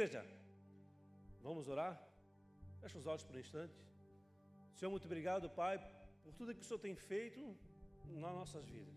Igreja, vamos orar? Fecha os olhos por um instante. Senhor, muito obrigado, Pai, por tudo que o Senhor tem feito nas nossas vidas.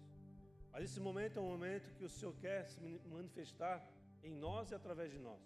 Mas esse momento é um momento que o Senhor quer se manifestar em nós e através de nós.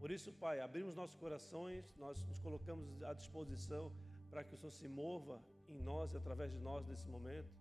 Por isso, Pai, abrimos nossos corações, nós nos colocamos à disposição para que o Senhor se mova em nós e através de nós nesse momento.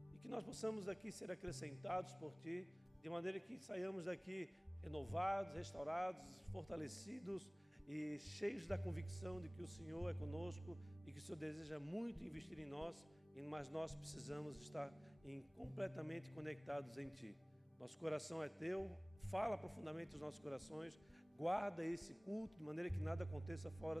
E que nós possamos aqui ser acrescentados por Ti, de maneira que saiamos daqui renovados, restaurados, fortalecidos e cheios da convicção de que o Senhor é conosco e que o Senhor deseja muito investir em nós, mas nós precisamos estar em, completamente conectados em Ti. Nosso coração é Teu, fala profundamente os nossos corações, guarda esse culto de maneira que nada aconteça fora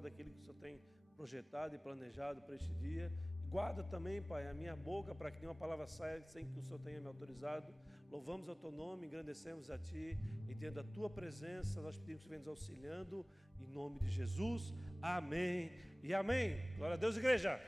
daquilo que o Senhor tem projetado e planejado para este dia. Guarda também, Pai, a minha boca para que nenhuma palavra saia sem que o Senhor tenha me autorizado. Louvamos o Teu nome, engrandecemos a Ti e diante da Tua presença nós pedimos que venhas auxiliando em nome de Jesus. Amém e amém. Glória a Deus, igreja.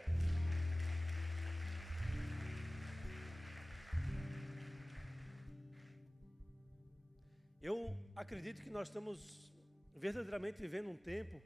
Eu acredito que nós estamos verdadeiramente vivendo um tempo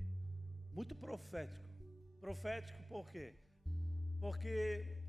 muito profético. Profético por quê? Porque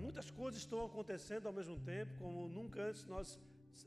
muitas coisas estão acontecendo ao mesmo tempo, como nunca antes nós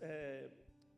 é,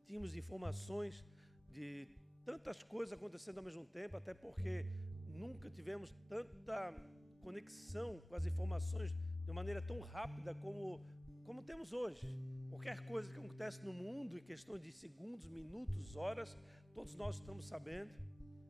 tínhamos informações de tantas coisas acontecendo ao mesmo tempo, até porque nunca tivemos tanta conexão com as informações de maneira tão rápida como, como temos hoje. Qualquer coisa que acontece no mundo, em questão de segundos, minutos, horas, todos nós estamos sabendo.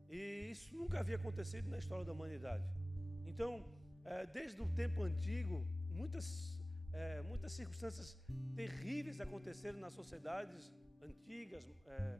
E isso nunca havia acontecido na história da humanidade. Então, é, desde o tempo antigo, muitas, é, muitas circunstâncias terríveis aconteceram nas sociedades antigas, é,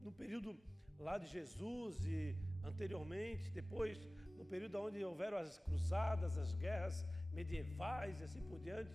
no período lá de Jesus e anteriormente, depois no período onde houveram as cruzadas, as guerras medievais e assim por diante.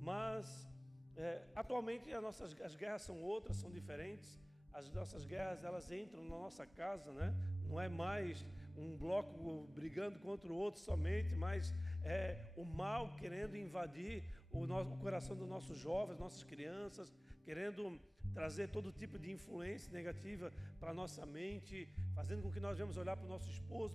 Mas é, atualmente as nossas as guerras são outras, são diferentes. As nossas guerras elas entram na nossa casa, né? Não é mais um bloco brigando contra o outro somente, mas é o mal querendo invadir o, nosso, o coração dos nossos jovens, nossas crianças, querendo trazer todo tipo de influência negativa para a nossa mente, fazendo com que nós venhamos olhar para o nosso esposo,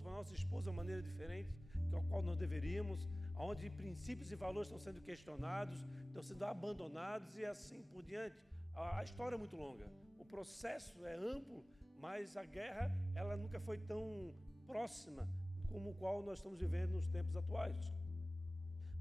para a nossa esposa de uma maneira diferente, que ao qual nós deveríamos, onde princípios e valores estão sendo questionados, estão sendo abandonados e assim por diante. A, a história é muito longa, o processo é amplo, mas a guerra ela nunca foi tão próxima como o qual nós estamos vivendo nos tempos atuais.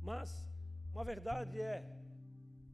Mas uma verdade é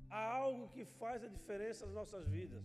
Há algo que faz a diferença nas nossas vidas.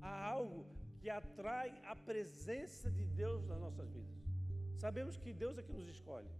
Há algo que atrai a presença de Deus nas nossas vidas. Sabemos que Deus é que nos escolhe.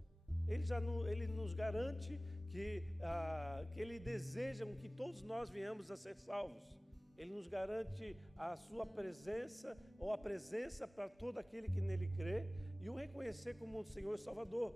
Ele já ele nos garante que, ah, que Ele deseja que todos nós venhamos a ser salvos. Ele nos garante a sua presença ou a presença para todo aquele que nele crê e o reconhecer como o Senhor e Salvador.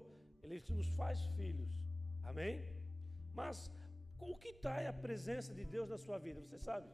Ele nos faz filhos. Amém? Mas o que trai a presença de Deus na sua vida? Você sabe?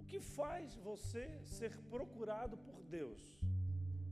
O que faz você ser procurado por Deus?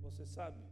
Você sabe?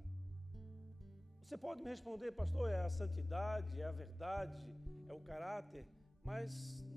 Você pode me responder, pastor, é a santidade, é a verdade, é o caráter, mas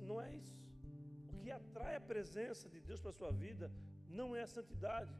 não é isso. O que atrai a presença de Deus para a sua vida não é a santidade,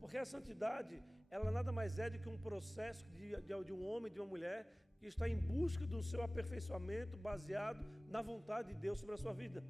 porque a santidade, ela nada mais é do que um processo de, de, de um homem, de uma mulher que está em busca do seu aperfeiçoamento baseado na vontade de Deus sobre a sua vida,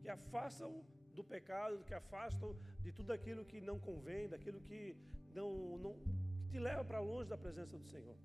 que afasta-o do pecado, que afasta-o de tudo aquilo que não convém, daquilo que não, não que te leva para longe da presença do Senhor.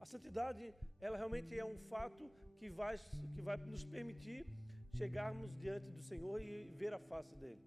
A santidade, ela realmente é um fato que vai, que vai nos permitir chegarmos diante do Senhor e ver a face dele.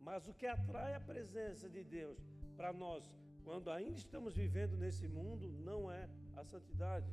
Mas o que atrai a presença de Deus para nós, quando ainda estamos vivendo nesse mundo, não é a santidade.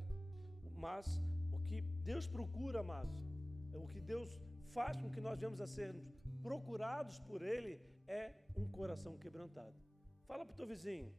Mas o que Deus procura, amados, é o que Deus faz com que nós venhamos a sermos procurados por Ele é um coração quebrantado. Fala para o teu vizinho,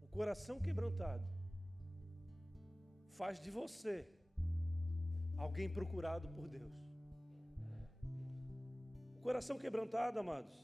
o coração quebrantado faz de você alguém procurado por Deus. O coração quebrantado, amados,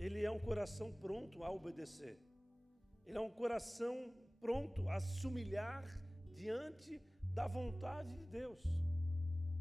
ele é um coração pronto a obedecer. Ele é um coração pronto a se humilhar diante da vontade de Deus.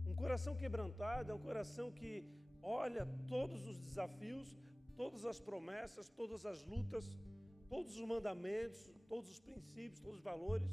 Um coração quebrantado é um coração que olha todos os desafios, todas as promessas, todas as lutas, todos os mandamentos, todos os princípios, todos os valores.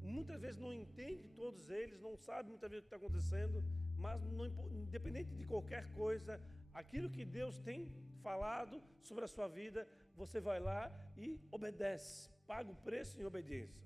Muitas vezes não entende todos eles, não sabe muitas vezes o que está acontecendo, mas não, independente de qualquer coisa, aquilo que Deus tem falado sobre a sua vida, você vai lá e obedece, paga o preço em obediência.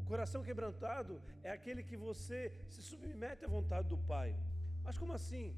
O coração quebrantado é aquele que você se submete à vontade do Pai. Mas como assim?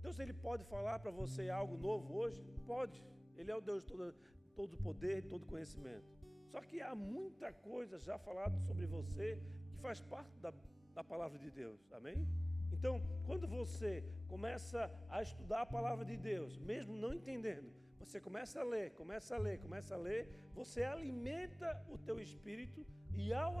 Deus ele pode falar para você algo novo hoje? Pode. Ele é o Deus de todo, todo poder todo conhecimento. Só que há muita coisa já falada sobre você que faz parte da, da palavra de Deus. Amém? Então, quando você começa a estudar a palavra de Deus, mesmo não entendendo, você começa a ler, começa a ler, começa a ler, você alimenta o teu espírito e ao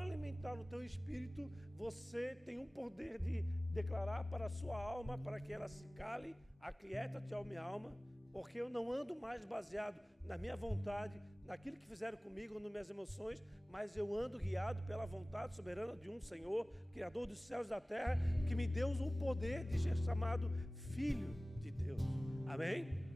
alimentar o teu espírito, você tem um poder de declarar para a sua alma, para que ela se cale, aquieta-te, ó minha alma, porque eu não ando mais baseado na minha vontade, naquilo que fizeram comigo, nas minhas emoções, mas eu ando guiado pela vontade soberana de um Senhor, Criador dos céus e da terra, que me deu o poder de ser chamado Filho de Deus. Amém?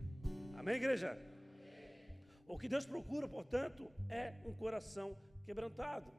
Amém, igreja? O que Deus procura, portanto, é um coração quebrantado.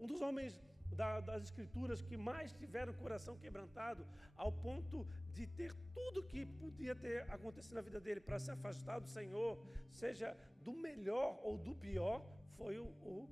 Um dos homens da, das Escrituras que mais tiveram o coração quebrantado, ao ponto de ter tudo que podia ter acontecido na vida dele para se afastar do Senhor, seja do melhor ou do pior, foi o, o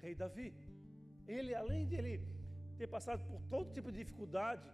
rei Davi. Ele, além de ele ter passado por todo tipo de dificuldade,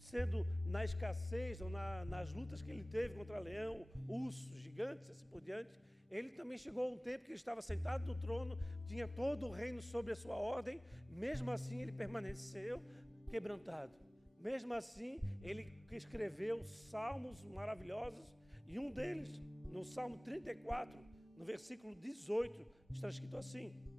sendo na escassez ou na, nas lutas que ele teve contra leão, ursos, gigantes, assim por diante, ele também chegou a um tempo que ele estava sentado no trono, tinha todo o reino sobre a sua ordem, mesmo assim ele permaneceu quebrantado. Mesmo assim, ele escreveu salmos maravilhosos, e um deles, no Salmo 34, no versículo 18, está escrito assim: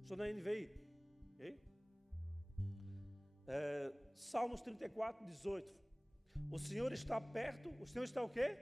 estou na NVI. Okay? É, Salmos 34, 18. O Senhor está perto, o Senhor está o quê?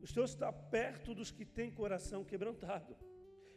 O Senhor está perto dos que têm coração quebrantado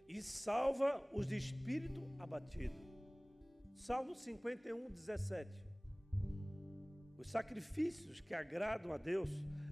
e salva os de espírito abatido. Salmo 51, 17. Os sacrifícios que agradam a Deus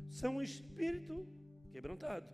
são um espírito quebrantado.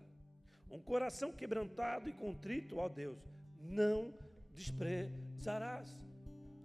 Um coração quebrantado e contrito, ó Deus, não desprezarás.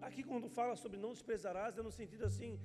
Aqui, quando fala sobre não desprezarás, é no sentido assim: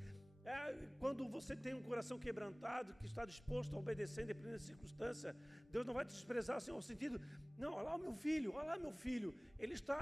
é, quando você tem um coração quebrantado, que está disposto a obedecer, independente da circunstância, Deus não vai te desprezar assim, no sentido, não, olha lá o meu filho, olha lá meu filho, ele está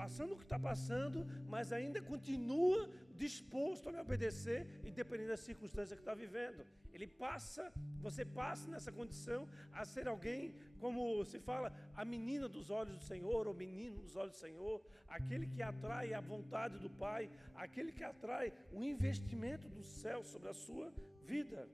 passando o que está passando, mas ainda continua disposto a me obedecer, independente da circunstância que está vivendo. Ele passa, você passa nessa condição a ser alguém, como se fala, a menina dos olhos do Senhor, ou menino dos olhos do Senhor, aquele que atrai a vontade do Pai, aquele que atrai o investimento do céu sobre a sua vida.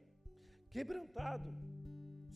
Quebrantado,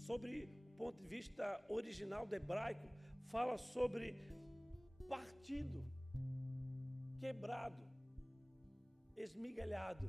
sobre ponto de vista original do hebraico, fala sobre partido, quebrado, esmigalhado.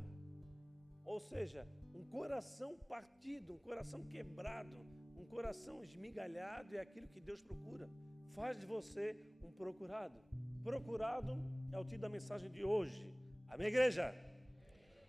Ou seja, um coração partido, um coração quebrado, um coração esmigalhado é aquilo que Deus procura. Faz de você um procurado. Procurado é o título da mensagem de hoje. Amém, igreja?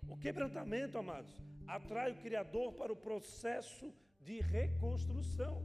O quebrantamento, amados, atrai o Criador para o processo de reconstrução.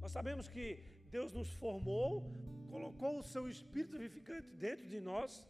Nós sabemos que Deus nos formou, colocou o seu Espírito vivificante dentro de nós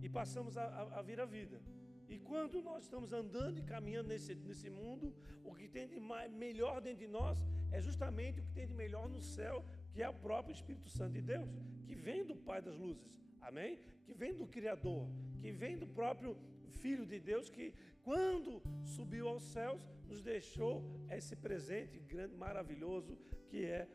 e passamos a, a, a vir a vida. E quando nós estamos andando e caminhando nesse, nesse mundo, o que tem de mais, melhor dentro de nós é justamente o que tem de melhor no céu, que é o próprio Espírito Santo de Deus, que vem do Pai das luzes, amém? Que vem do Criador, que vem do próprio Filho de Deus, que quando subiu aos céus, nos deixou esse presente grande, maravilhoso, que é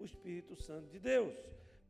o Espírito Santo de Deus.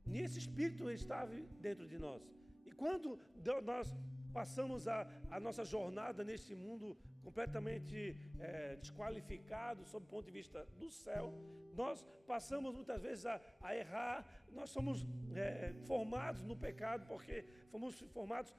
E esse Espírito estava dentro de nós. E quando nós passamos a, a nossa jornada neste mundo completamente é, desqualificado sob o ponto de vista do céu, nós passamos muitas vezes a, a errar, nós somos é, formados no pecado porque fomos formados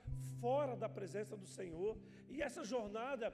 fora da presença do Senhor, e essa jornada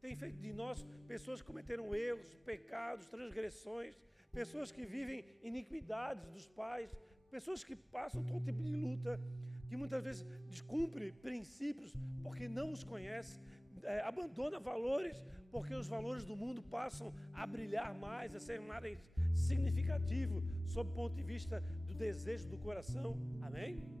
tem feito de nós pessoas que cometeram erros, pecados, transgressões, pessoas que vivem iniquidades dos pais, pessoas que passam todo tipo de luta, que muitas vezes descumpre princípios porque não os conhece, é, abandona valores porque os valores do mundo passam a brilhar mais, a ser mais significativo sob o ponto de vista do desejo do coração. Amém?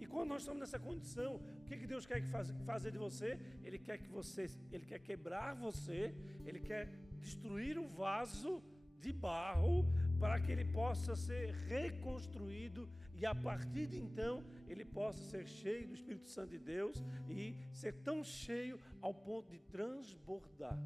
E quando nós estamos nessa condição, o que, que Deus quer fazer de você? Ele quer que você, Ele quer quebrar você, Ele quer destruir o vaso de barro para que ele possa ser reconstruído e a partir de então ele possa ser cheio do Espírito Santo de Deus e ser tão cheio ao ponto de transbordar.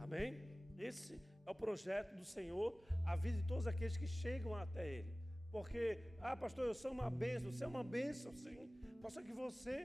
Amém? Esse é o projeto do Senhor, a vida de todos aqueles que chegam até Ele. Porque, ah, pastor, eu sou uma bênção, você é uma bênção, sim. Pastor, que você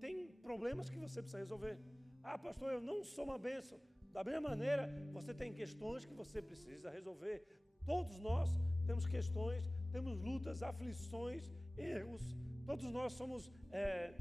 tem problemas que você precisa resolver. Ah, pastor, eu não sou uma bênção. Da mesma maneira, você tem questões que você precisa resolver. Todos nós temos questões, temos lutas, aflições, erros. Todos nós somos é,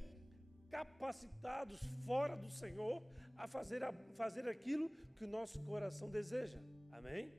capacitados fora do Senhor a fazer, a fazer aquilo que o nosso coração deseja. Amém?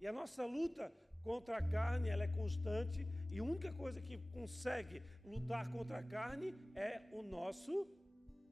E a nossa luta contra a carne, ela é constante e a única coisa que consegue lutar contra a carne é o nosso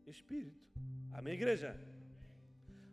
espírito. Amém, igreja?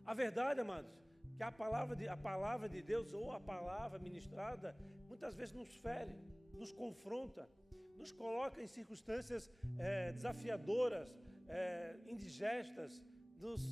A verdade, amados, que a palavra de, a palavra de Deus ou a palavra ministrada muitas vezes nos fere, nos confronta, nos coloca em circunstâncias é, desafiadoras, é, indigestas, nos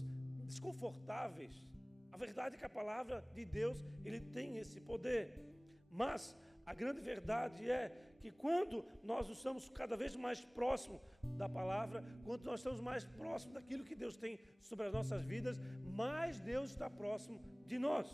desconfortáveis. A verdade é que a palavra de Deus ele tem esse poder. Mas a grande verdade é que quando nós estamos cada vez mais próximos da palavra, quando nós estamos mais próximos daquilo que Deus tem sobre as nossas vidas, mais Deus está próximo de nós.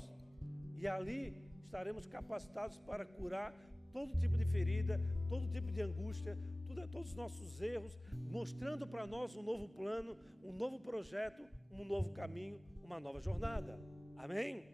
E ali estaremos capacitados para curar todo tipo de ferida, todo tipo de angústia, tudo, todos os nossos erros, mostrando para nós um novo plano, um novo projeto, um novo caminho, uma nova jornada. Amém?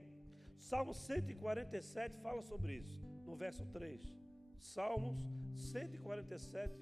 Salmo 147 fala sobre isso, no verso 3. Salmos 147,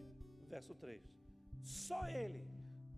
verso 3. Só Ele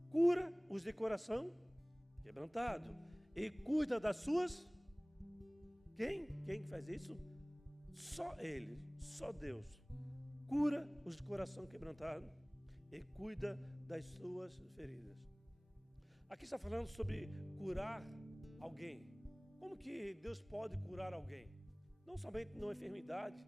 cura os de coração quebrantado e cuida das suas. Quem? Quem faz isso? Só Ele, só Deus. Cura os de coração quebrantado e cuida das suas feridas. Aqui está falando sobre curar alguém. Como que Deus pode curar alguém? Não somente numa enfermidade,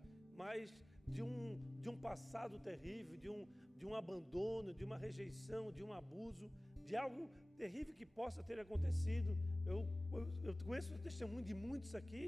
mas de um, de um passado terrível, de um, de um abandono, de uma rejeição, de um abuso, de algo terrível que possa ter acontecido. Eu, eu, eu conheço o testemunho de muitos aqui,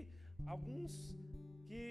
alguns que,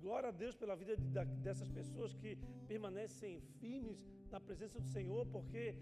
glória a Deus pela vida de, dessas pessoas que permanecem firmes na presença do Senhor, porque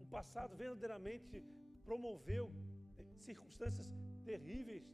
o passado verdadeiramente promoveu circunstâncias terríveis,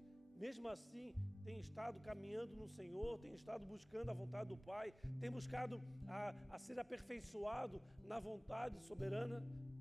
mesmo assim tem estado caminhando no Senhor, tem estado buscando a vontade do Pai, tem buscado a, a ser aperfeiçoado na vontade soberana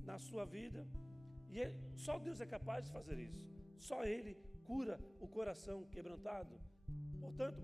na sua vida. E é, só Deus é capaz de fazer isso. Só Ele cura o coração quebrantado. Portanto,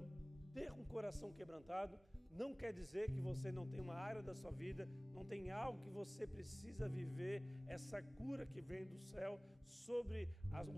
ter um coração quebrantado não quer dizer que você não tem uma área da sua vida, não tem algo que você precisa viver, essa cura que vem do céu sobre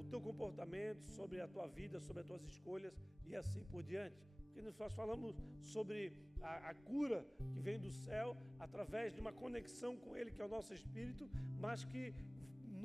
o teu comportamento, sobre a tua vida, sobre as tuas escolhas e assim por diante. Porque nós falamos sobre a, a cura que vem do céu através de uma conexão com Ele, que é o nosso espírito, mas que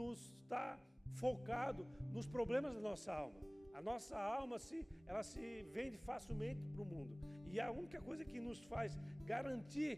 nos está focado nos problemas da nossa alma. A nossa alma se, ela se vende facilmente para o mundo. E a única coisa que nos faz garantir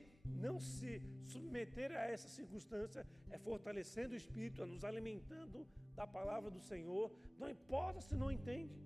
não se submeter a essa circunstância é fortalecendo o espírito, é nos alimentando da palavra do Senhor. Não importa se não entende.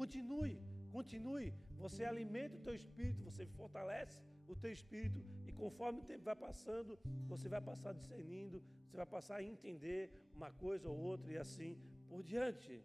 Continue, continue. Você alimenta o teu espírito, você fortalece o teu espírito e conforme o tempo vai passando, você vai passar discernindo, você vai passar a entender uma coisa ou outra e assim por diante.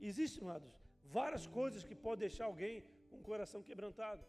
Existem, amados, várias coisas que podem deixar alguém com o coração quebrantado.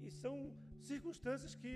E são circunstâncias que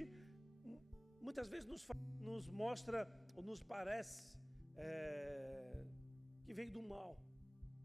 muitas vezes nos, nos mostra ou nos parece é, que vem do mal.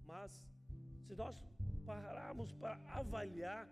Mas se nós pararmos para avaliar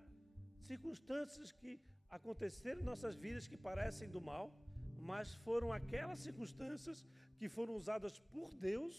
circunstâncias que aconteceram em nossas vidas que parecem do mal, mas foram aquelas circunstâncias que foram usadas por Deus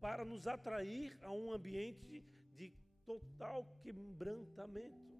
para nos atrair a um ambiente de total quebrantamento.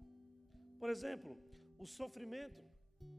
Por exemplo, o sofrimento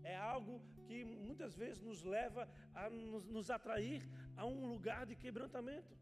é algo que muitas vezes nos leva a nos, nos, atrair a um lugar de quebrantamento,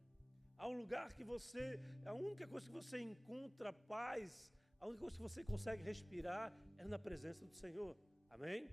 a um lugar que você, a única coisa que você encontra paz, a única coisa que você consegue respirar é na presença do Senhor. Amém?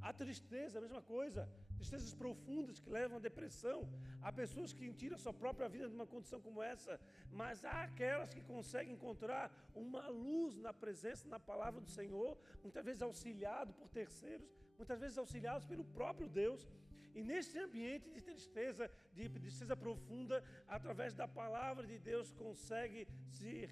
A tristeza, a mesma coisa. Tristezas profundas que levam à depressão. Há pessoas que tiram a sua própria vida de uma condição como essa, mas há aquelas que conseguem encontrar uma luz na presença, na palavra do Senhor, muitas vezes auxiliado por terceiros, muitas vezes auxiliados pelo próprio Deus. E nesse ambiente de tristeza, de tristeza profunda, através da palavra de Deus, consegue se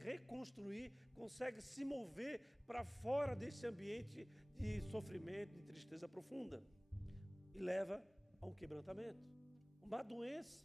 reconstruir, consegue se mover para fora desse ambiente de sofrimento, de tristeza profunda. E leva a um quebrantamento, uma doença.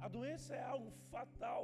A doença é algo fatal.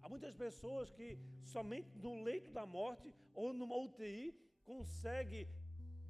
Há muitas pessoas que somente no leito da morte ou numa UTI consegue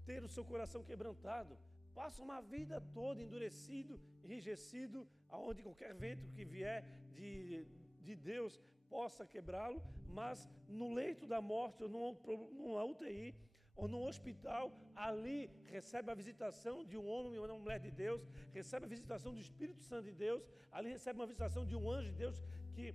ter o seu coração quebrantado passa uma vida toda endurecido, enrijecido, aonde qualquer vento que vier de, de Deus possa quebrá-lo, mas no leito da morte, ou numa UTI, ou num hospital, ali recebe a visitação de um homem ou uma mulher de Deus, recebe a visitação do Espírito Santo de Deus, ali recebe uma visitação de um anjo de Deus que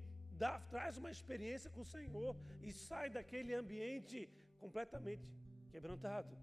dá, traz uma experiência com o Senhor e sai daquele ambiente completamente quebrantado.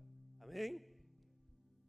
Amém?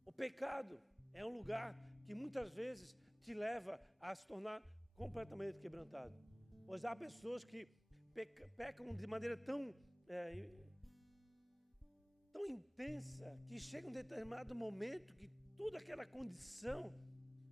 O pecado é um lugar que muitas vezes te leva a se tornar completamente quebrantado. Pois há pessoas que pecam de maneira tão, é, tão intensa que chega um determinado momento que toda aquela condição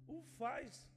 o faz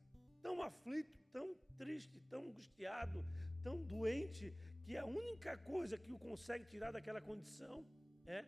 tão aflito, tão triste, tão angustiado, tão doente, que a única coisa que o consegue tirar daquela condição é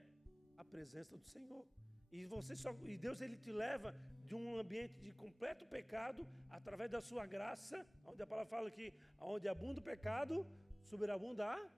a presença do Senhor. E você só, e Deus ele te leva de um ambiente de completo pecado através da sua graça, onde a palavra fala que onde abunda o pecado, superabunda a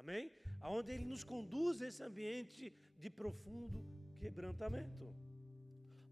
Amém? Aonde ele nos conduz a esse ambiente de profundo quebrantamento.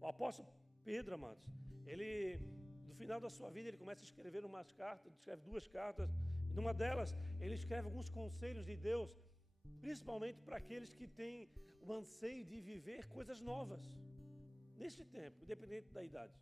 O apóstolo Pedro, amados, ele no final da sua vida ele começa a escrever umas cartas, escreve duas cartas. E numa delas ele escreve alguns conselhos de Deus, principalmente para aqueles que têm o anseio de viver coisas novas, neste tempo, independente da idade.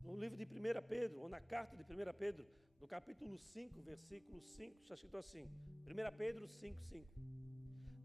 No livro de 1 Pedro, ou na carta de 1 Pedro, no capítulo 5, versículo 5, está escrito assim: 1 Pedro 5, 5.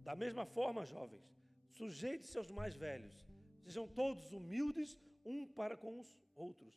Da mesma forma, jovens, sujeite-se aos mais velhos, sejam todos humildes um para com os outros.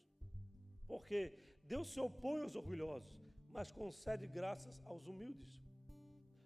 Porque Deus se opõe aos orgulhosos, mas concede graças aos humildes.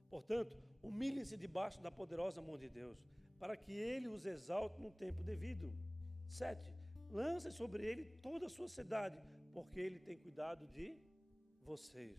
Portanto, humilhem-se debaixo da poderosa mão de Deus, para que ele os exalte no tempo devido. 7. Lancem sobre ele toda a sua cidade, porque ele tem cuidado de vocês.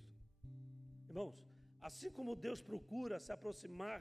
Irmãos, assim como Deus procura se aproximar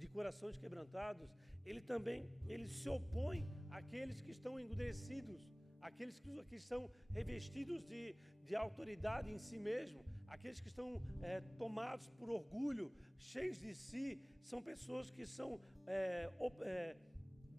de corações quebrantados, ele também ele se opõe àqueles que estão endurecidos, aqueles que, que estão revestidos de, de autoridade em si mesmo, aqueles que estão é, tomados por orgulho, cheios de si, são pessoas que são é, é,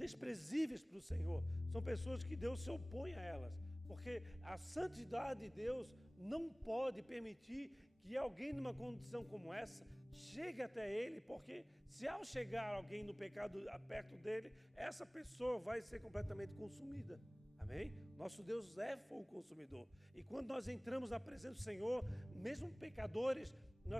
desprezíveis para o Senhor, são pessoas que Deus se opõe a elas, porque a santidade de Deus não pode permitir que alguém numa condição como essa chegue até Ele, porque se ao chegar alguém no pecado perto dele, essa pessoa vai ser completamente consumida. Amém? Nosso Deus é fogo consumidor. E quando nós entramos na presença do Senhor, mesmo pecadores, nós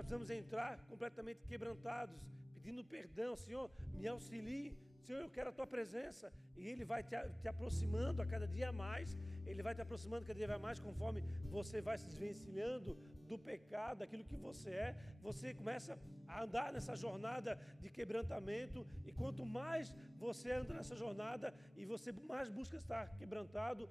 precisamos entrar completamente quebrantados, pedindo perdão. Senhor, me auxilie. Senhor, eu quero a tua presença. E Ele vai te, te aproximando a cada dia mais. Ele vai te aproximando cada dia mais conforme você vai se desvencilhando do pecado, daquilo que você é. Você começa a andar nessa jornada de quebrantamento. E quanto mais você anda nessa jornada e você mais busca estar quebrantado,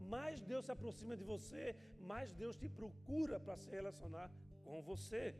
mais Deus se aproxima de você, mais Deus te procura para se relacionar com você.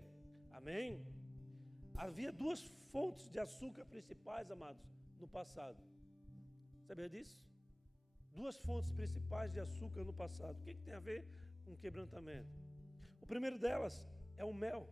Amém? Havia duas fontes de açúcar principais, amados, no passado. Sabia disso? Duas fontes principais de açúcar no passado. O que, que tem a ver com quebrantamento? O primeiro delas é o mel.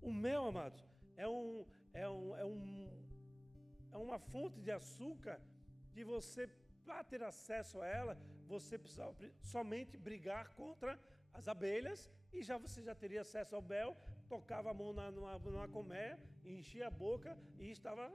O mel, amados, é, um, é, um, é, um, é uma fonte de açúcar que você, para ter acesso a ela, você precisa somente brigar contra as abelhas e já você já teria acesso ao mel tocava a mão na, numa, numa colmeia, enchia a boca e estava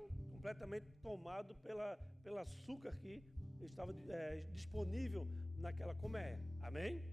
completamente tomado pela, pelo açúcar que estava é, disponível naquela colmeia. Amém?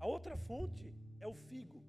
A outra fonte é o figo.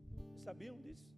Sabiam disso?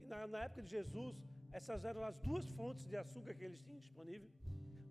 E na, na época de Jesus, essas eram as duas fontes de açúcar que eles tinham disponível.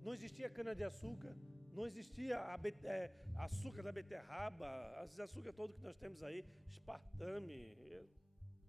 Não existia cana-de-açúcar, não existia é, açúcar da beterraba, esse açúcar todo que nós temos aí, espartame,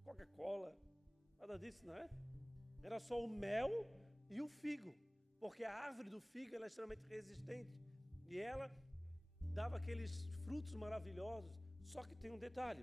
Coca-Cola, nada disso, não é? Era só o mel e o figo, porque a árvore do figo é extremamente resistente e ela dava aqueles frutos maravilhosos. Só que tem um detalhe: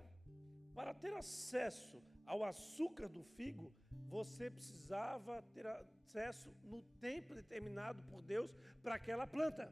para ter acesso ao açúcar do figo, você precisava ter acesso no tempo determinado por Deus para aquela planta.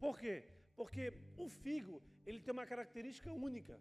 Por quê? Porque o figo ele tem uma característica única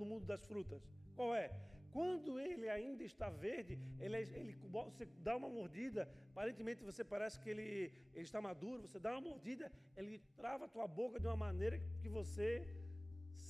no mundo das frutas. Qual é? Quando ele ainda está verde, ele, é, ele, você dá uma mordida, aparentemente você parece que ele, ele está maduro, você dá uma mordida, ele trava a tua boca de uma maneira que você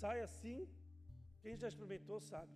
sai assim. Quem já experimentou sabe.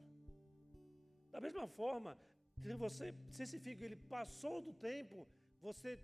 Da mesma forma, se, você, se esse figo ele passou do tempo, você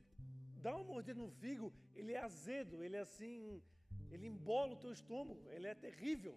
dá uma mordida no figo, ele é azedo, ele é assim, ele embola o teu estômago, ele é terrível.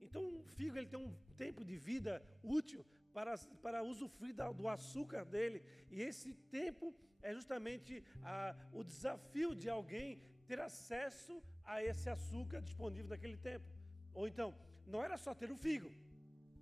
Então o figo ele tem um tempo de vida útil para, para usufruir do açúcar dele. E esse tempo é justamente a, o desafio de alguém ter acesso a esse açúcar disponível naquele tempo. Ou então, não era só ter o figo,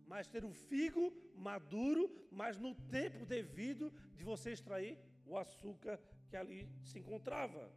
mas ter o figo maduro, mas no tempo devido de você extrair o açúcar que ali se encontrava.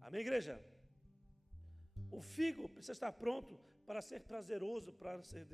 Amém, igreja? O figo precisa estar pronto para ser prazeroso, para ser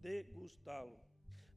degustá-lo.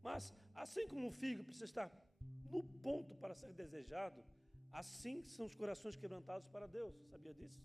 Mas, assim como o figo precisa estar no ponto para ser desejado, assim são os corações quebrantados para Deus. Sabia disso?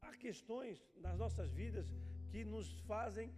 Há questões nas nossas vidas que nos fazem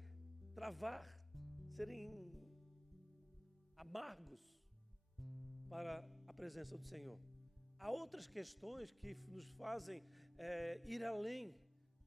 travar, serem amargos para a presença do Senhor. Há outras questões que nos fazem é, ir além.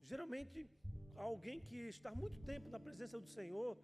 Geralmente, alguém que está muito tempo na presença do Senhor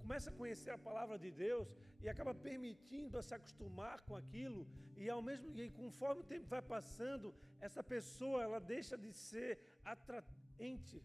começa a conhecer a palavra de Deus e acaba permitindo se acostumar com aquilo e ao mesmo e conforme o tempo vai passando, essa pessoa ela deixa de ser atraente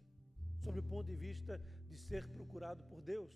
sob o ponto de vista de ser procurado por Deus.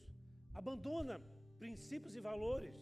Abandona princípios e valores.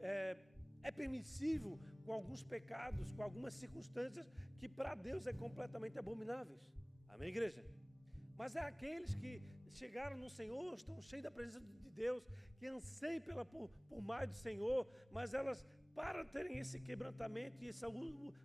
É, é permissível com alguns pecados, com algumas circunstâncias que para Deus é completamente abomináveis. Amém, igreja? Mas é aqueles que chegaram no Senhor, estão cheios da presença de Deus, que anseiam pela, por, por mais do Senhor, mas elas, para terem esse quebrantamento e esse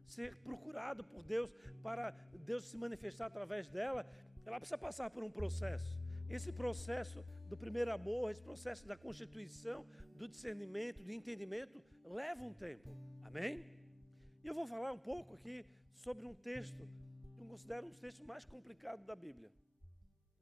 ser procurado por Deus, para Deus se manifestar através dela, ela precisa passar por um processo. Esse processo do primeiro amor, esse processo da constituição, do discernimento, do entendimento, leva um tempo. Amém? E eu vou falar um pouco aqui sobre um texto que eu considero um dos textos mais complicados da Bíblia.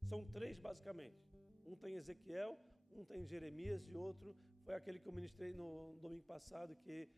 São três, basicamente. Um tem Ezequiel, um tem Jeremias e outro foi aquele que eu ministrei no domingo passado, que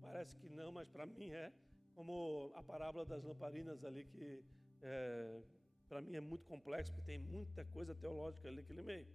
parece que não, mas para mim é, como a parábola das lamparinas ali, que é, para mim é muito complexo, porque tem muita coisa teológica ali naquele meio.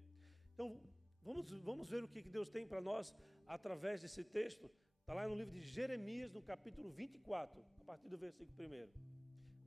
Então, vamos, vamos ver o que Deus tem para nós através desse texto. Está lá no livro de Jeremias, no capítulo 24, a partir do versículo 1.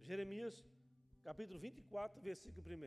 Jeremias, capítulo 24, versículo 1.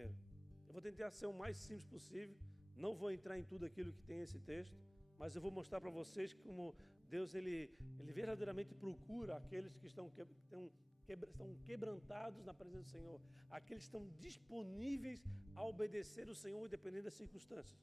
Eu vou tentar ser o mais simples possível, não vou entrar em tudo aquilo que tem esse texto, mas eu vou mostrar para vocês como Deus ele, ele verdadeiramente procura aqueles que estão, que estão, estão quebrantados na presença do Senhor, aqueles que estão disponíveis a obedecer o Senhor, independente das circunstâncias.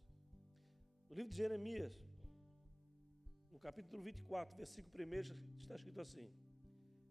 No livro de Jeremias, no capítulo 24, versículo 1, está escrito assim: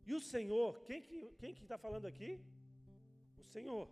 E o Senhor, quem que está quem que falando aqui? O Senhor.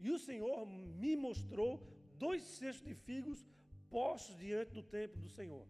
E o Senhor me mostrou dois cestos de figos postos diante do templo do Senhor.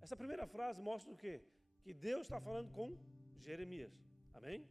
Essa primeira frase mostra o quê? Que Deus está falando com Jeremias. Amém?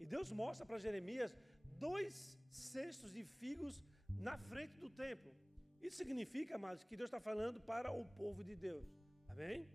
E Deus mostra para Jeremias dois cestos de figos na frente do templo. Isso significa, amados, que Deus está falando para o povo de Deus. Amém?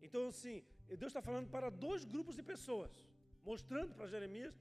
Então, assim, Deus está falando para dois grupos de pessoas, mostrando para Jeremias,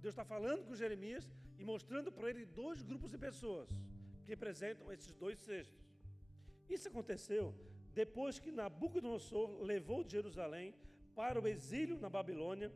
Deus está falando com Jeremias e mostrando para ele dois grupos de pessoas que representam esses dois cestos. Isso aconteceu depois que Nabucodonosor levou Jerusalém para o exílio na Babilônia.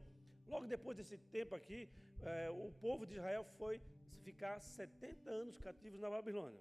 Logo depois desse tempo aqui, eh, o povo de Israel foi ficar 70 anos cativos na Babilônia.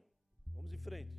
Vamos em frente.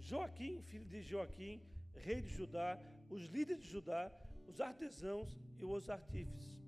Joaquim, filho de Joaquim, rei de Judá, os líderes de Judá, os artesãos e os artífices.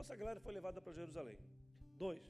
Essa galera foi levada para Jerusalém. Dois.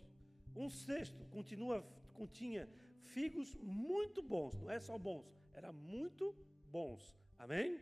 Um cesto continua, continha figos muito bons, não é só bons, era muito bons. Amém?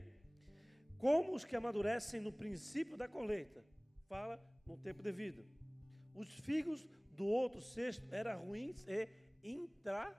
Como os que amadurecem no princípio da colheita, fala no tempo devido. Os figos do outro cesto eram ruins e intra.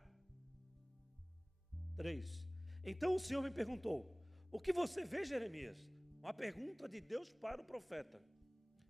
Três. Então o Senhor me perguntou: O que você vê, Jeremias? Uma pergunta de Deus para o profeta.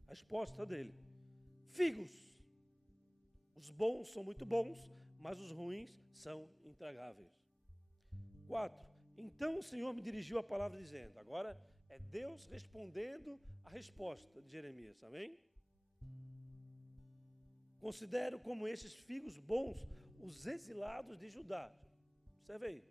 A resposta dele: Figos. Os bons são muito bons, mas os ruins são intragáveis. Quatro. Então o Senhor me dirigiu a palavra dizendo: Agora é Deus respondendo a resposta de Jeremias. Amém? Considero como esses figos bons os exilados de Judá. Observe aí.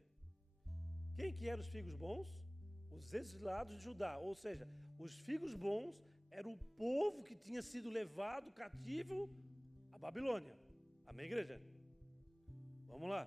Quem que eram os figos bons? Os exilados de Judá. Ou seja, os figos bons era o povo que tinha sido levado cativo à Babilônia. Amém, igreja? Vamos lá.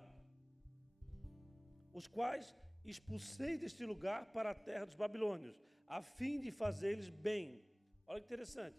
Os quais expulsei deste lugar para a terra dos babilônios, a fim de fazer-lhes bem. Olha que interessante.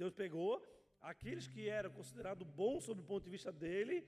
Deus pegou aqueles que eram considerados bons sob o ponto de vista dele,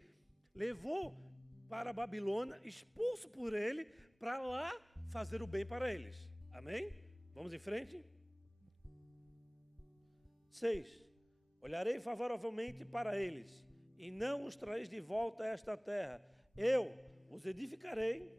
levou para a Babilônia, expulso por ele, para lá fazer o bem para eles. Amém? Vamos em frente? 6. Olharei favoravelmente para eles, e não os trareis de volta a esta terra. Eu os edificarei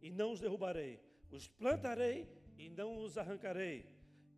e não os derrubarei. Os plantarei e não os arrancarei.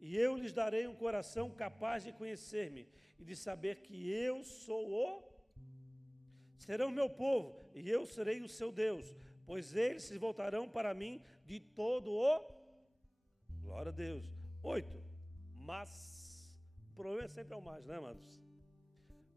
E eu lhes darei um coração capaz de conhecer-me e de saber que eu sou o. Serão meu povo e eu serei o seu Deus, pois eles se voltarão para mim de todo o. Glória a Deus. Oito. Mas, o problema é sempre é o mais, né, amados?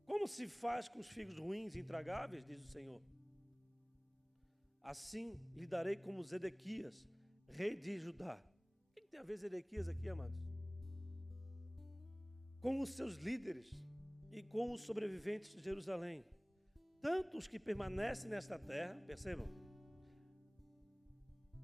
Como se faz com os figos ruins e intragáveis, diz o Senhor? Assim lhe darei como Zedequias, rei de Judá. O que tem a ver Zedequias aqui, amados? Com os seus líderes e com os sobreviventes de Jerusalém. Tanto os que permanecem nesta terra, percebam,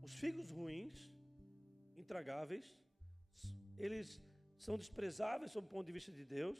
os figos ruins, intragáveis, eles são desprezáveis sob o ponto de vista de Deus,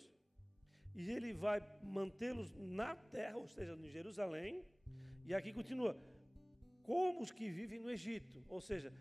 e ele vai mantê-los na terra, ou seja, em Jerusalém, e aqui continua, como os que vivem no Egito. Ou seja,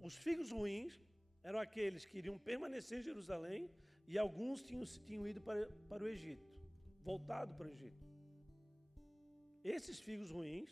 os figos ruins eram aqueles que iriam permanecer em Jerusalém e alguns tinham, tinham ido para, para o Egito, voltado para o Egito. Esses figos ruins,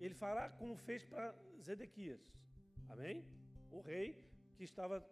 ele fará como fez para Zedequias. Amém? O rei que estava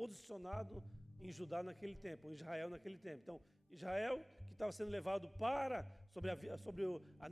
posicionado em Judá naquele tempo, em Israel naquele tempo. Então, Israel, que estava sendo levado para, sobre, a, sobre o, a,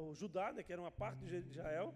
o, Judá, né, que era uma parte de Israel,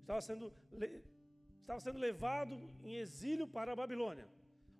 estava sendo, estava sendo levado em exílio para a Babilônia.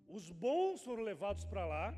Os bons foram levados para lá,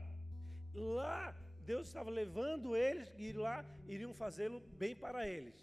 lá Deus estava levando eles e lá iriam fazê-lo bem para eles.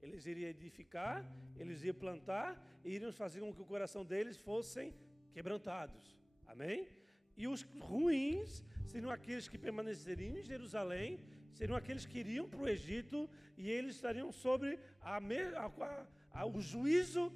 Eles iriam edificar, eles iriam plantar e iriam fazer com que o coração deles fossem quebrantados. Amém? E os ruins seriam aqueles que permaneceriam em Jerusalém, seriam aqueles que iriam para o Egito e eles estariam sobre a, a, a, o juízo,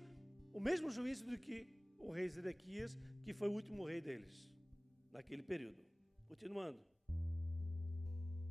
o mesmo juízo do que o rei Zedequias, que foi o último rei deles, naquele período. Continuando.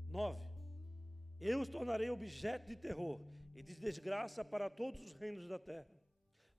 9. Eu os tornarei objeto de terror e de desgraça para todos os reinos da terra.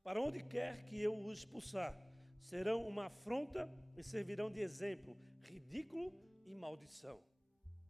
Para onde quer que eu os expulsar, serão uma afronta e servirão de exemplo, ridículo e maldição.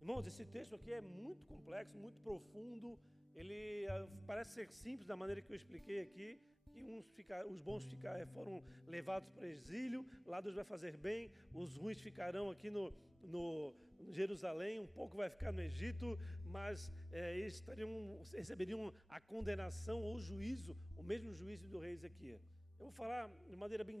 Irmãos, esse texto aqui é muito complexo, muito profundo. Ele uh, parece ser simples da maneira que eu expliquei aqui, que uns ficar, os bons ficar, eh, foram levados para exílio, lá Deus vai fazer bem, os ruins ficarão aqui no, no, no Jerusalém, um pouco vai ficar no Egito, mas é, eles estariam, receberiam a condenação ou juízo, o mesmo juízo do rei Ezequiel. Eu vou falar de maneira bem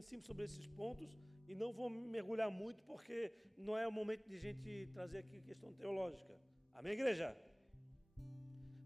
simples sobre esses pontos e não vou mergulhar muito porque não é o momento de gente trazer aqui questão teológica. Amém, igreja?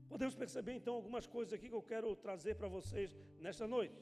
Podemos perceber então algumas coisas aqui que eu quero trazer para vocês nesta noite.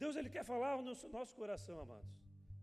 Deus ele quer falar ao nosso, coração, amados.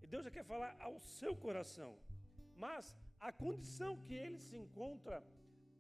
E Deus quer falar ao seu coração. Mas a condição que ele se encontra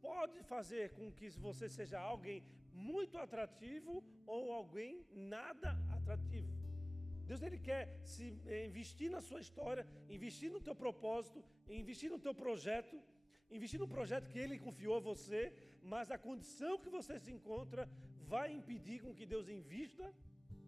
pode fazer com que você seja alguém muito atrativo ou alguém nada atrativo. Deus ele quer se eh, investir na sua história, investir no teu propósito, investir no teu projeto, investir no projeto que ele confiou a você, mas a condição que você se encontra vai impedir com que Deus invista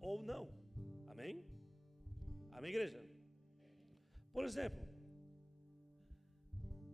ou não. Amém? Amém, igreja? Por exemplo,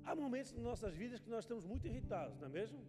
há momentos em nossas vidas que nós estamos muito irritados, não é mesmo?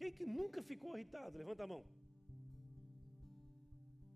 Quem que nunca ficou irritado? Levanta a mão.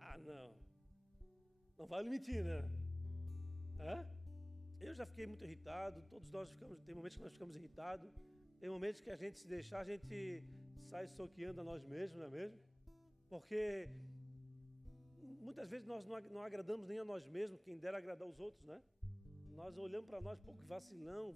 Ah, não. Não vale mentir, né? Hã? Eu já fiquei muito irritado, todos nós ficamos, tem momentos que nós ficamos irritados, tem momentos que a gente se deixar, a gente sai soqueando a nós mesmos, não é mesmo? Porque muitas vezes nós não agradamos nem a nós mesmos, quem dera agradar os outros, né? Nós olhamos para nós, pouco vacilão,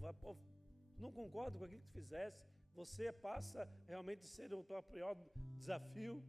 não concordo com aquilo que tu fizesse, você passa realmente a ser o teu maior desafio.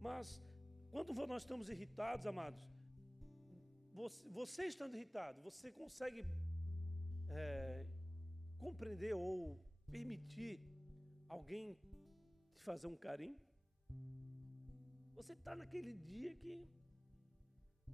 Mas quando nós estamos irritados, amados, você, você estando irritado, você consegue é, compreender ou permitir alguém te fazer um carinho? Você está naquele dia que.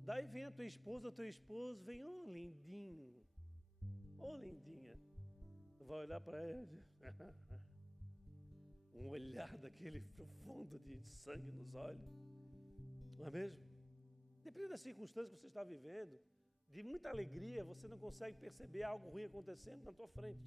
Daí vem a tua esposa, o teu esposo, vem, ô oh, lindinho, ô oh, lindinha. Vai olhar para ela, um olhar daquele profundo de sangue nos olhos, não é mesmo? Dependendo da circunstância que você está vivendo, de muita alegria, você não consegue perceber algo ruim acontecendo na tua frente.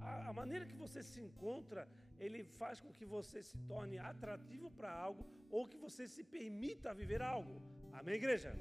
A, a maneira que você se encontra, ele faz com que você se torne atrativo para algo ou que você se permita viver algo. Amém, igreja?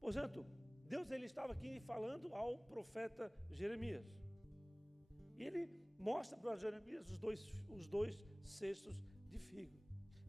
Portanto, Deus ele estava aqui falando ao profeta Jeremias. E ele mostra para Jeremias os dois, os dois cestos de figo.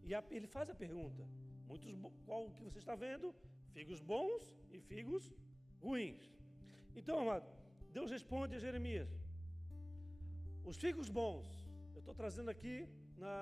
E a, ele faz a pergunta: muitos, qual que você está vendo? Figos bons e figos ruins. Então, amado, Deus responde a Jeremias: os figos bons, eu estou trazendo aqui na,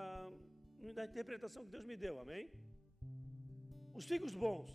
na interpretação que Deus me deu, amém? Os figos bons,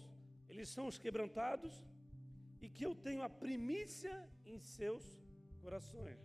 eles são os quebrantados e que eu tenho a primícia em seus corações.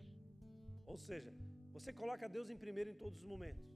Ou seja, você coloca Deus em primeiro em todos os momentos.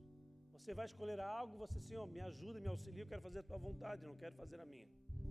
Você vai escolher algo, você, Senhor, me ajuda, me auxilia, eu quero fazer a tua vontade, não quero fazer a minha.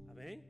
Amém?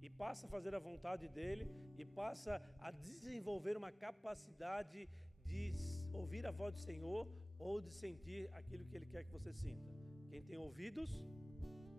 E passa a fazer a vontade dele e passa a desenvolver uma capacidade de ouvir a voz do Senhor ou de sentir aquilo que ele quer que você sinta. Quem tem ouvidos,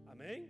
amém?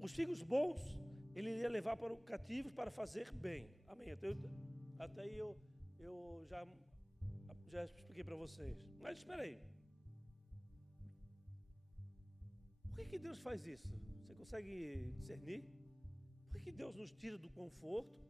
Os filhos bons, ele iria levar para o cativos para fazer bem. Amém. Até, até aí eu, eu já, já expliquei para vocês. Mas espera aí. Por que, que Deus faz isso? Você consegue discernir? Por que, que Deus nos tira do conforto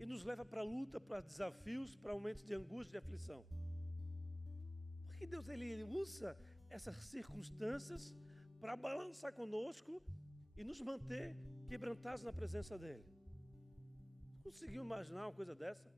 e nos leva para a luta, para desafios, para momentos de angústia e aflição? Por que Deus ele usa essas circunstâncias para balançar conosco e nos manter quebrantados na presença dele? Conseguiu imaginar uma coisa dessa?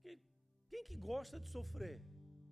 Quem, quem que gosta de sofrer?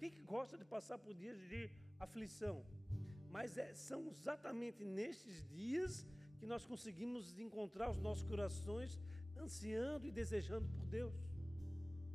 Quem que gosta de passar por dias de aflição? Mas é, são exatamente nestes dias que nós conseguimos encontrar os nossos corações ansiando e desejando por Deus.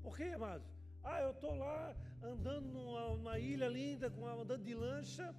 Por quê, amados? Ah, eu estou lá andando numa, numa, ilha linda, com andando de lancha.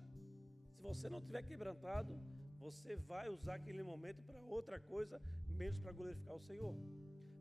Se você não tiver quebrantado, você vai usar aquele momento para outra coisa, menos para glorificar o Senhor.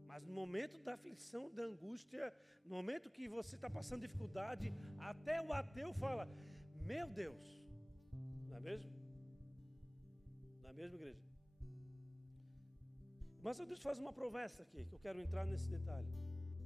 Mas no momento da aflição, da angústia, no momento que você está passando dificuldade, até o ateu fala: Meu Deus, não é mesmo? Não é mesmo, igreja? Mas Deus faz uma promessa aqui, que eu quero entrar nesse detalhe.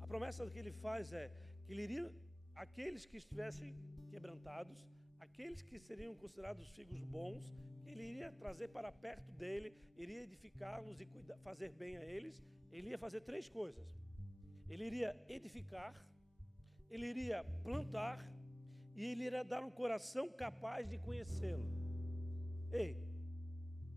A promessa que ele faz é que ele iria, aqueles que estivessem quebrantados, aqueles que seriam considerados filhos bons, ele iria trazer para perto dele, iria edificá-los e cuidar, fazer bem a eles. Ele ia fazer três coisas. Ele iria edificar, ele iria plantar e ele iria dar um coração capaz de conhecê-lo. Ei,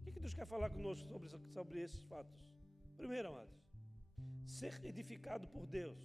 o que, que Deus quer falar conosco sobre, sobre esses fatos? Primeiro, amados, ser edificado por Deus.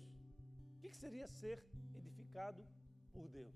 O que, que seria ser edificado por Deus?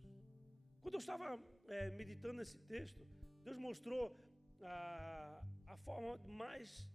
Quando eu estava é, meditando nesse texto, Deus mostrou a, a forma mais,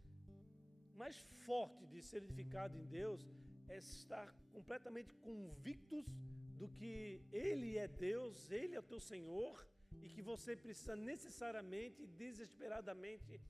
mais forte de ser edificado em Deus é estar completamente convictos do que Ele é Deus, Ele é o teu Senhor e que você precisa necessariamente, desesperadamente,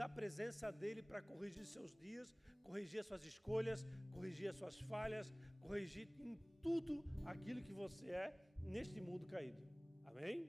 da presença dEle para corrigir seus dias, corrigir as suas escolhas, corrigir as suas falhas, corrigir em tudo aquilo que você é neste mundo caído. Amém?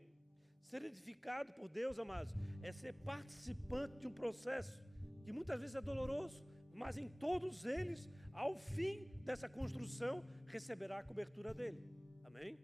Ser edificado por Deus, amados, é ser participante de um processo que muitas vezes é doloroso, mas em todos eles, ao fim dessa construção, receberá a cobertura dele. Amém?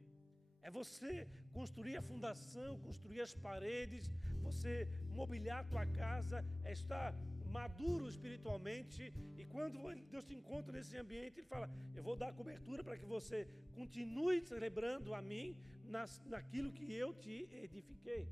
É você construir a fundação, construir as paredes, você mobiliar a tua casa, é estar maduro espiritualmente. E quando Deus te encontra nesse ambiente, Ele fala: Eu vou dar cobertura para que você continue celebrando a mim nas, naquilo que eu te edifiquei.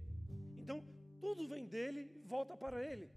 Então, tudo vem dele, volta para Ele.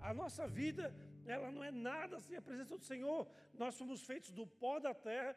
A nossa vida ela não é nada sem a presença do Senhor. Nós somos feitos do pó da terra.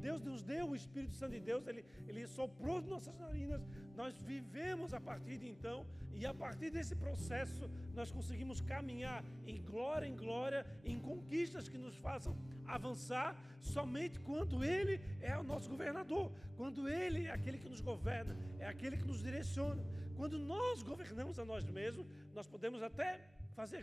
Deus nos deu o Espírito Santo de Deus, Ele, Ele soprou nossas narinas. Nós vivemos a partir de então, e a partir desse processo, nós conseguimos caminhar em glória em glória, em conquistas que nos façam avançar, somente quando Ele é o nosso governador, quando Ele é aquele que nos governa, é aquele que nos direciona. Quando nós governamos a nós mesmos, nós podemos até fazer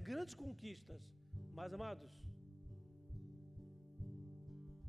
grandes conquistas, mas, amados,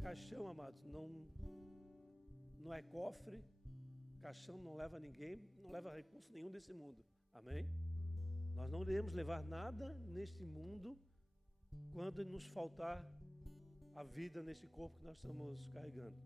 caixão, amados, não, não é cofre, caixão não leva ninguém, não leva recurso nenhum desse mundo. Amém? Nós não iremos levar nada neste mundo quando nos faltar a vida nesse corpo que nós estamos carregando.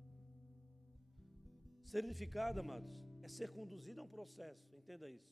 Ser edificado, amados, é ser conduzido a um processo, entenda isso.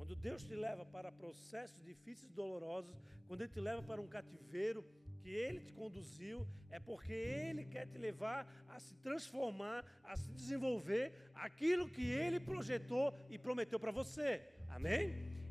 Quando Deus te leva para processos difíceis e dolorosos, quando Ele te leva para um cativeiro que Ele te conduziu, é porque Ele quer te levar a se transformar, a se desenvolver aquilo que Ele projetou e prometeu para você. Amém?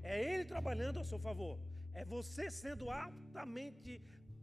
É Ele trabalhando ao seu favor. É você sendo altamente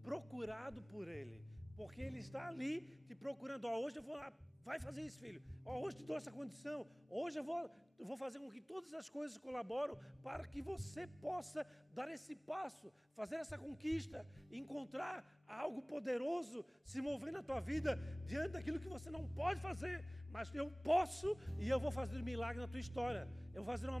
procurado por Ele. Porque Ele está ali te procurando. Hoje eu vou lá, vai fazer isso, filho. Hoje te dou essa condição. Hoje eu vou eu vou fazer com que todas as coisas colaboram para que você possa dar esse passo, fazer essa conquista, encontrar algo poderoso se mover na tua vida diante daquilo que você não pode fazer, mas eu posso e eu vou fazer um milagre na tua história. Eu vou fazer uma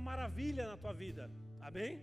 maravilha na tua vida. Amém?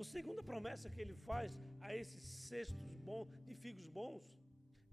A segunda promessa que ele faz a esses cestos bons, de figos bons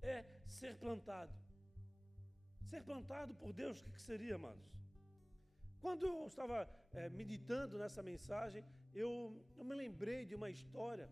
é ser plantado. Ser plantado por Deus, o que, que seria, amados? Quando eu estava é, meditando nessa mensagem, eu, eu, me lembrei de uma história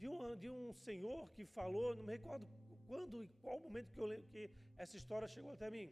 de um, de um senhor que falou, não me recordo quando e qual momento que, eu, que essa história chegou até mim,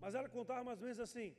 mas ela contava mais ou menos assim: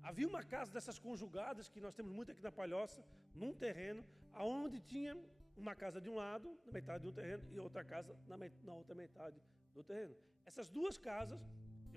havia uma casa dessas conjugadas, que nós temos muito aqui na Palhoça, num terreno, aonde tinha uma casa de um lado, na metade do terreno, e outra casa na, na outra metade do terreno. Essas duas casas,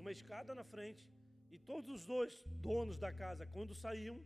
tinha uma escada na frente, e todos os dois donos da casa, quando saíam,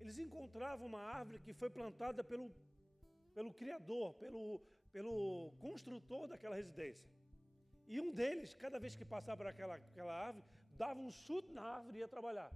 eles encontravam uma árvore que foi plantada pelo, pelo Criador, pelo, pelo construtor daquela residência. E um deles, cada vez que passava por aquela, aquela árvore, dava um chute na árvore e ia trabalhar.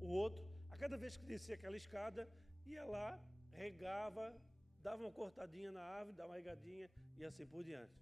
O outro, a cada vez que descia aquela escada, ia lá, regava, dava uma cortadinha na árvore, dava uma regadinha e assim por diante.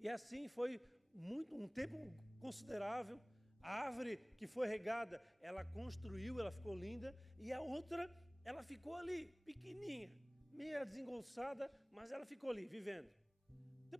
E assim foi muito, um tempo considerável a árvore que foi regada, ela construiu, ela ficou linda, e a outra, ela ficou ali, pequenininha, meia desengolçada, mas ela ficou ali, vivendo.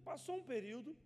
Passou um período,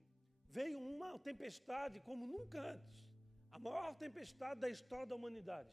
veio uma tempestade como nunca antes, a maior tempestade da história da humanidade.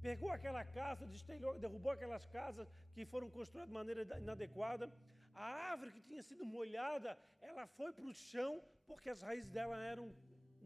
Pegou aquela casa, derrubou aquelas casas que foram construídas de maneira inadequada. A árvore que tinha sido molhada, ela foi para o chão porque as raízes dela eram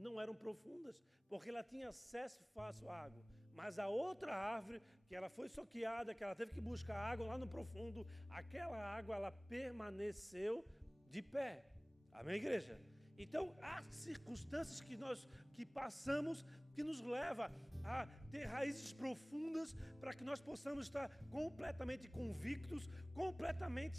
não eram profundas, porque ela tinha acesso fácil à água. Mas a outra árvore, que ela foi soqueada, que ela teve que buscar água lá no profundo, aquela água ela permaneceu de pé. Amém, igreja? Então, há circunstâncias que nós que passamos que nos leva a ter raízes profundas para que nós possamos estar completamente convictos, completamente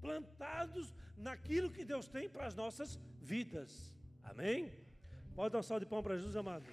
plantados naquilo que Deus tem para as nossas vidas. Amém? Pode dar um salve de pão para Jesus, amado.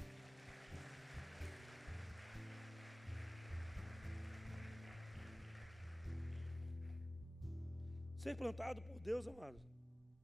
Ser plantado por Deus, amados,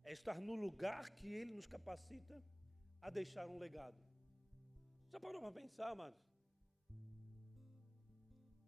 é estar no lugar que Ele nos capacita a deixar um legado. Já parou para pensar, amados?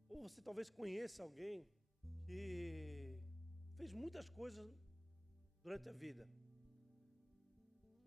Ou você talvez conheça alguém que fez muitas coisas durante a vida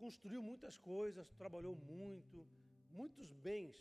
construiu muitas coisas, trabalhou muito, muitos bens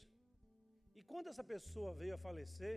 E quando essa pessoa veio a falecer,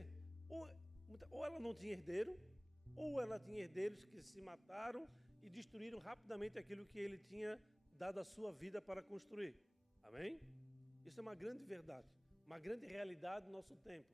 ou, ou ela não tinha herdeiro, ou ela tinha herdeiros que se mataram e destruíram rapidamente aquilo que ele tinha dado a sua vida para construir. Amém? Isso é uma grande verdade, uma grande realidade do nosso tempo.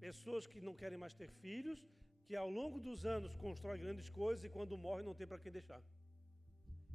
Pessoas que não querem mais ter filhos, que ao longo dos anos constroem grandes coisas e quando morrem não tem para quem deixar.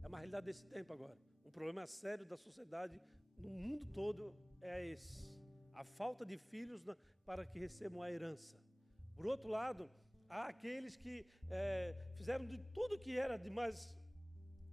É uma realidade desse tempo agora. Um problema sério da sociedade no mundo todo é esse. A falta de filhos para que recebam a herança. Por outro lado, há aqueles que é, fizeram de tudo que era de mais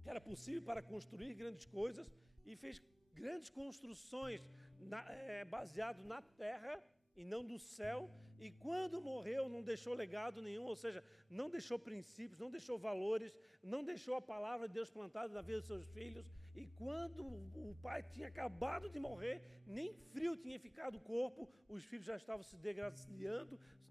que era possível para construir grandes coisas e fez grandes construções na, é, baseado na terra e não do céu. E quando morreu, não deixou legado nenhum, ou seja, não deixou princípios, não deixou valores, não deixou a palavra de Deus plantada na vida dos seus filhos. E quando o pai tinha acabado de morrer, nem frio tinha ficado o corpo, os filhos já estavam se degraciando,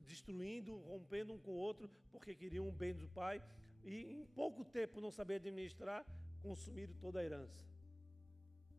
destruindo, rompendo um com o outro, porque queriam o bem do pai. E em pouco tempo, não saber administrar, consumiram toda a herança.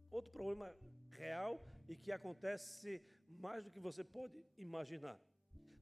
Outro problema real e que acontece mais do que você pode imaginar.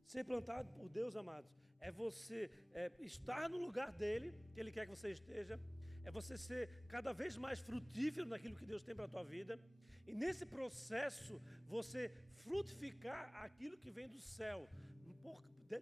Ser plantado por Deus, amados, é você é, estar no lugar dele, que ele quer que você esteja, é você ser cada vez mais frutífero naquilo que Deus tem para a tua vida, e nesse processo você frutificar aquilo que vem do céu,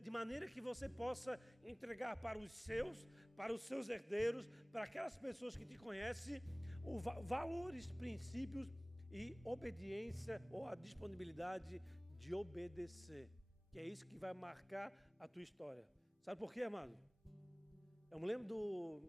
de maneira que você possa entregar para os seus, para os seus herdeiros, para aquelas pessoas que te conhecem, valores, princípios e obediência ou a disponibilidade de obedecer, que é isso que vai marcar a tua história. Sabe por quê, amado? Eu me lembro do,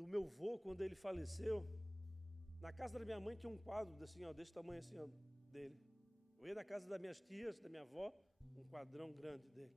do meu avô, quando ele faleceu, na casa da minha mãe tinha um quadro assim, ó, desse tamanho assim, ó, dele. Eu ia na casa das minhas tias, da minha avó, um quadrão grande dele.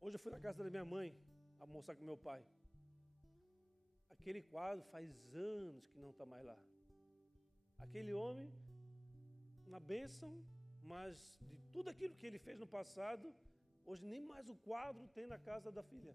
Hoje eu fui na casa da minha mãe almoçar com meu pai. Aquele quadro faz anos que não está mais lá. Aquele homem, uma bênção, mas de tudo aquilo que ele fez no passado, hoje nem mais o quadro tem na casa da filha.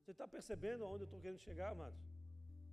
Você está percebendo aonde eu estou querendo chegar, amados?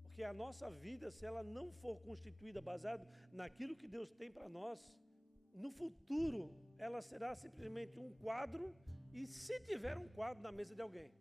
Porque a nossa vida, se ela não for constituída baseada naquilo que Deus tem para nós, no futuro ela será simplesmente um quadro, e se tiver um quadro na mesa de alguém,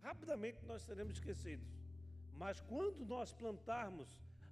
rapidamente nós seremos esquecidos. Mas quando nós plantarmos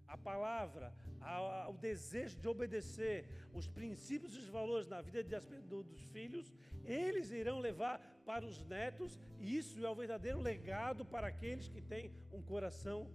a palavra, a, o desejo de obedecer, os princípios e os valores na vida de, do, dos filhos, eles irão levar para os netos, e isso é o verdadeiro legado para aqueles que têm um coração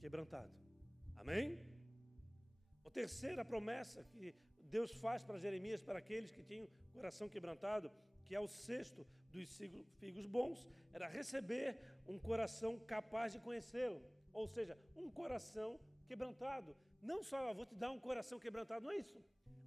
quebrantado. Amém? A terceira promessa que Deus faz para Jeremias, para aqueles que tinham coração quebrantado, que é o sexto dos figos bons, era receber um coração capaz de conhecê-lo. Ou seja, um coração quebrantado. Não só eu vou te dar um coração quebrantado, não é isso.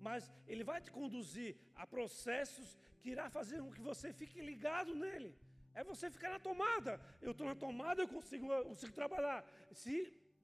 Mas ele vai te conduzir a processos que irá fazer com que você fique ligado nele. É você ficar na tomada. Eu estou na tomada, eu consigo, eu consigo trabalhar. Se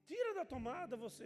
tira da tomada, você,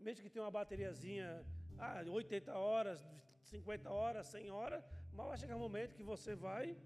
mesmo que tenha uma bateriazinha, ah, 80 horas, 50 horas, 100 horas, mas vai chegar um momento que você vai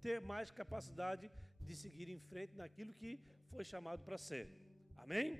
ter mais capacidade de seguir em frente naquilo que foi chamado para ser. Amém?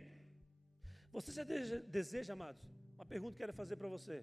Você já deseja, amados? Uma pergunta que eu quero fazer para você.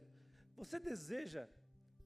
Você deseja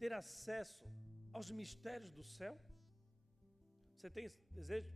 ter acesso aos mistérios do céu? Você tem esse desejo?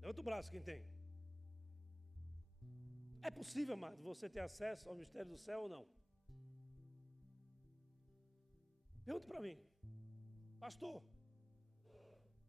Levanta o braço quem tem. É possível, amado, você ter acesso ao mistério do céu ou não? Pergunta para mim. Pastor,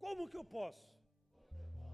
como que eu posso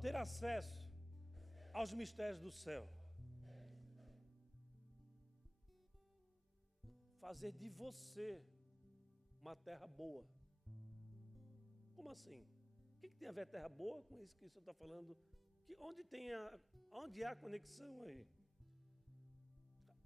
ter acesso aos mistérios do céu? Fazer de você uma terra boa. Como assim? O que, que tem a ver terra boa com isso que o senhor está falando? Que onde, tem a, onde há conexão aí?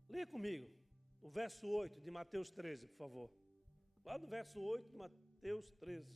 Leia comigo o verso 8 de Mateus 13, por favor. Lá no verso 8 de Mateus 13.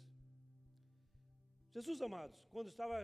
Jesus, amados, quando estava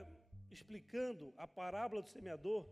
explicando a parábola do semeador,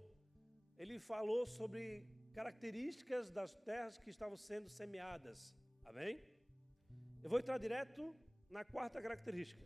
ele falou sobre características das terras que estavam sendo semeadas. Amém? Eu vou entrar direto na quarta característica.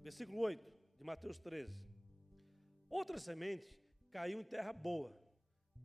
Versículo 8 de Mateus 13. Outra semente caiu em terra boa,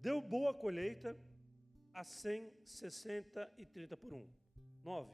deu boa colheita a 100, 60 e 30 por um. 9.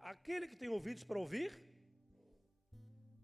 Aquele que tem ouvidos para ouvir.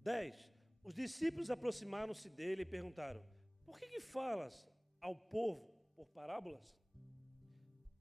10. Os discípulos aproximaram-se dele e perguntaram: Por que, que falas ao povo por parábolas?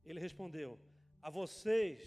Ele respondeu: A vocês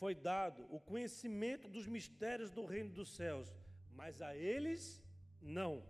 foi dado o conhecimento dos mistérios do reino dos céus, mas a eles não.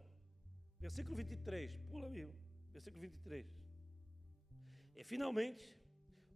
Versículo 23, pula aí, versículo 23. E finalmente,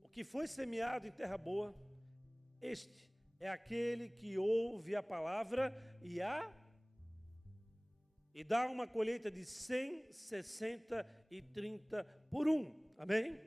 o que foi semeado em terra boa, este é aquele que ouve a palavra e a e dá uma colheita de 100, 60 e 30 por um. Amém?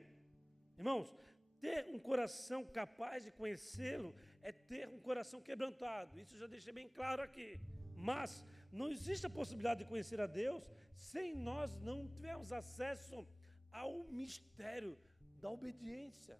Irmãos, ter um coração capaz de conhecê-lo é ter um coração quebrantado. Isso já deixei bem claro aqui. Mas não existe a possibilidade de conhecer a Deus sem nós não tivermos acesso ao mistério da obediência.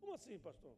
Como assim, pastor?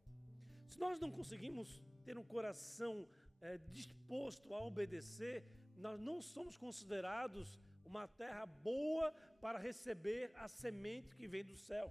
Se nós não conseguimos ter um coração é, disposto a obedecer, nós não somos considerados uma terra boa para receber a semente que vem do céu.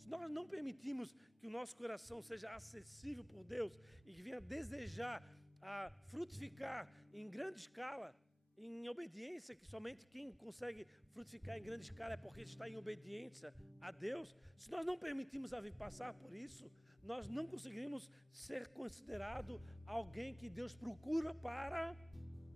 Se nós não permitimos que o nosso coração seja acessível por Deus e que venha desejar a frutificar em grande escala, em obediência, que somente quem consegue frutificar em grande escala é porque está em obediência a Deus. Se nós não permitimos a vir passar por isso, nós não conseguimos ser considerado alguém que Deus procura para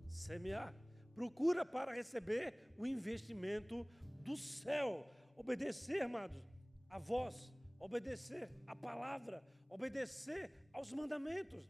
semear, procura para receber o investimento do céu. Obedecer, amados, a voz, obedecer a palavra, obedecer aos mandamentos,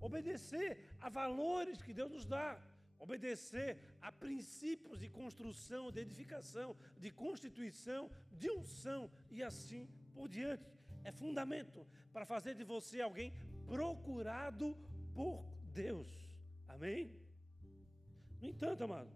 obedecer a valores que Deus nos dá, obedecer a princípios de construção, de edificação, de constituição, de unção e assim por diante. É fundamento para fazer de você alguém procurado por Deus. Amém? No entanto, amado,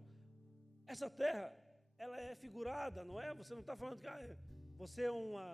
essa terra, ela é figurada, não é? Você não está falando que ah, você é uma,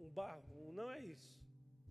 um barro, não é isso.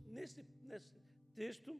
Nesse, nesse texto,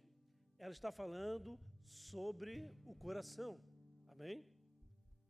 ela está falando sobre o coração, amém?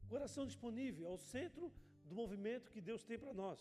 Coração disponível, é o centro do movimento que Deus tem para nós.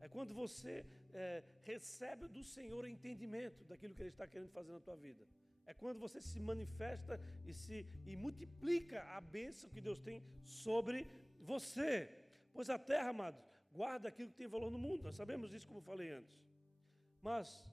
É quando você é, recebe do Senhor entendimento daquilo que Ele está querendo fazer na tua vida. É quando você se manifesta e se e multiplica a bênção que Deus tem sobre você. Pois a terra, amados, guarda aquilo que tem valor no mundo. Nós sabemos disso, como eu falei antes. Mas,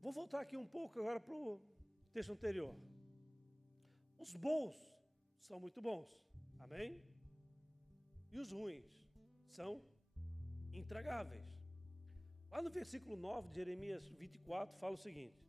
vou voltar aqui um pouco agora para o texto anterior. Os bons são muito bons. Amém? E os ruins são intragáveis. Lá no versículo 9 de Jeremias 24 fala o seguinte: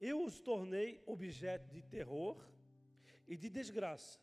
eu os tornei objeto de terror e de desgraça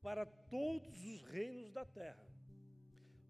para todos os reinos da terra.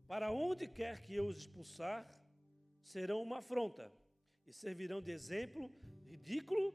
Para onde quer que eu os expulsar, serão uma afronta e servirão de exemplo ridículo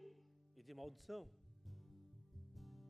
e de maldição.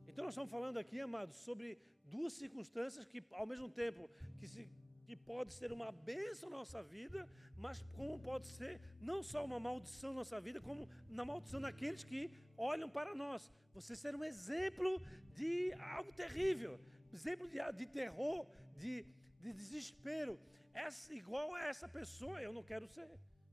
Então nós estamos falando aqui, amados, sobre duas circunstâncias que ao mesmo tempo que se que pode ser uma bênção na nossa vida, mas como pode ser não só uma maldição na nossa vida, como na maldição daqueles que olham para nós. Você ser um exemplo de algo terrível, exemplo de, de terror, de, de desespero. Essa, igual a essa pessoa, eu não quero ser.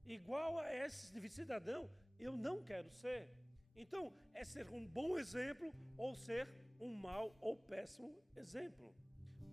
Igual a esse cidadão, eu não quero ser. Então, é ser um bom exemplo ou ser um mau ou péssimo exemplo.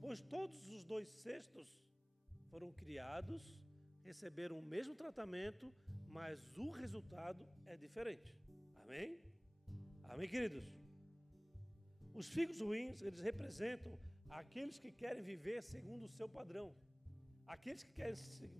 Pois todos os dois cestos foram criados, receberam o mesmo tratamento, mas o resultado é diferente. Amém? Amém, queridos? Os figos ruins, eles representam aqueles que querem viver segundo o seu padrão, aqueles que querem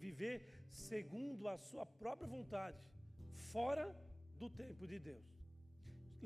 viver segundo a sua própria vontade, fora do tempo de Deus.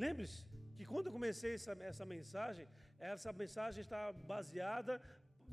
Lembre-se que quando eu comecei essa, essa mensagem, essa mensagem está baseada,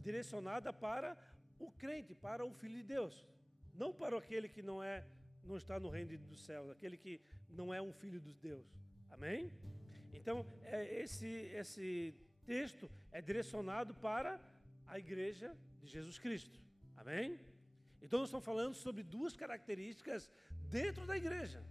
direcionada para o crente para o filho de Deus, não para aquele que não é não está no reino dos céus, aquele que não é um filho de Deus. Amém? Então, é, esse esse texto é direcionado para a igreja de Jesus Cristo. Amém? Então, nós estamos falando sobre duas características dentro da igreja,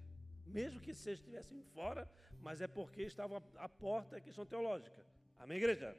mesmo que vocês estivessem fora, mas é porque estavam à porta, é questão teológica. Amém, igreja?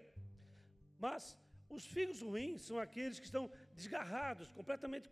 Mas os figos ruins são aqueles que estão desgarrados, completamente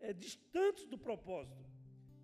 é, distantes do propósito.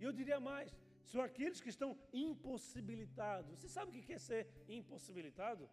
E eu diria mais: são aqueles que estão impossibilitados. Você sabe o que é ser impossibilitado?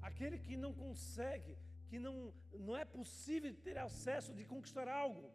Aquele que não consegue, que não, não é possível ter acesso de conquistar algo.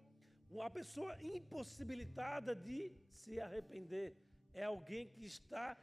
Uma pessoa impossibilitada de se arrepender. É alguém que está,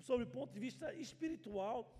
sob o ponto de vista espiritual,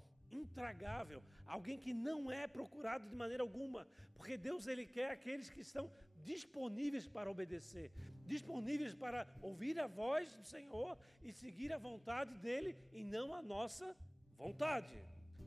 intragável, alguém que não é procurado de maneira alguma, porque Deus ele quer aqueles que estão disponíveis para obedecer, disponíveis para ouvir a voz do Senhor e seguir a vontade dele e não a nossa vontade.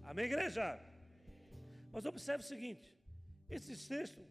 Amém, igreja? Mas observe o seguinte: esses textos,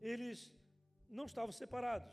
eles não estavam separados,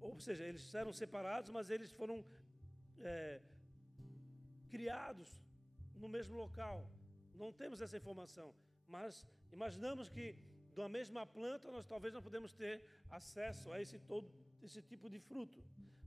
ou seja, eles eram separados, mas eles foram é, criados no mesmo local. Não temos essa informação, mas imaginamos que da mesma planta nós talvez não podemos ter acesso a esse todo esse tipo de fruto.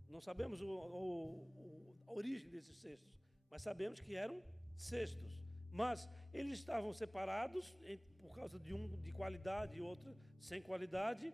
Não sabemos o, o, a origem desses cestos, mas sabemos que eram cestos. Mas eles estavam separados por causa de um de qualidade e outro sem qualidade.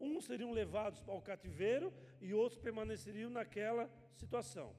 Uns seriam levados ao cativeiro e outros permaneceriam naquela situação.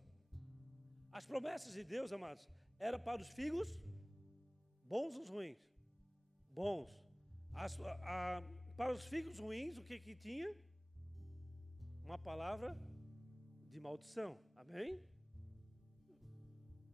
As promessas de Deus, amados, eram para os figos bons ou ruins? Bons. As, a, para os figos ruins, o que, que tinha? Uma palavra de maldição. Amém?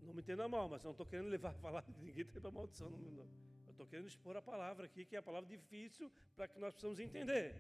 Não me entenda mal, mas eu não estou querendo levar a palavra de ninguém para maldição. Não, não. Eu estou querendo expor a palavra aqui, que é a palavra difícil para que nós possamos entender.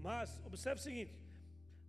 Mas observe o seguinte: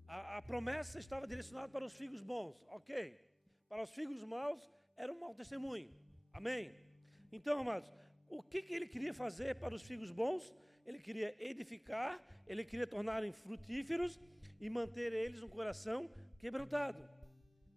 a, a promessa estava direcionada para os figos bons, ok? Para os figos maus era um mau testemunho. Amém? Então, amados, o que, que ele queria fazer para os figos bons? Ele queria edificar, ele queria tornar-em frutíferos e manter eles um coração quebrantado.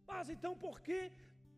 Mas então por que,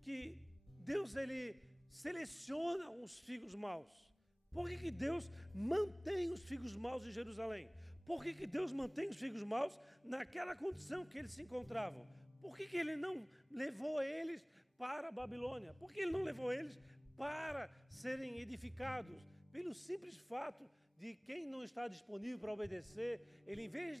que Deus ele seleciona os figos maus? Por que, que Deus mantém os figos maus em Jerusalém? Por que, que Deus mantém os figos maus naquela condição que eles se encontravam? Por que, que ele não levou eles para a Babilônia? Por que ele não levou eles para serem edificados? Pelo simples fato de quem não está disponível para obedecer, ele, em vez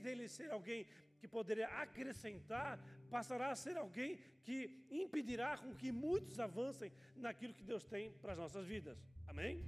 dele ser alguém que poderia acrescentar, passará a ser alguém que impedirá com que muitos avancem naquilo que Deus tem para as nossas vidas. Amém?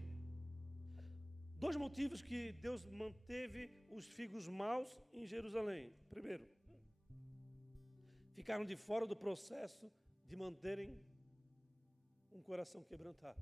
Dois motivos que Deus manteve os figos maus em Jerusalém. Primeiro, ficaram de fora do processo de manterem um coração quebrantado.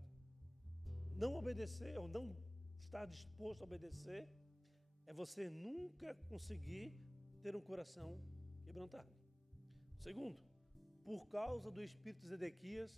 Não obedecer ou não estar disposto a obedecer é você nunca conseguir ter um coração quebrantado. Segundo, por causa do espírito de Zedequias,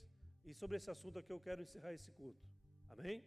e sobre esse assunto aqui eu quero encerrar esse culto. Amém?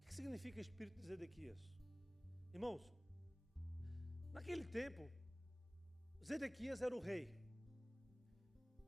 O que significa espírito de Zedequias? Irmãos, naquele tempo, Zedequias era o rei.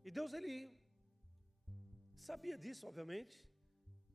E Deus ele sabia disso, obviamente.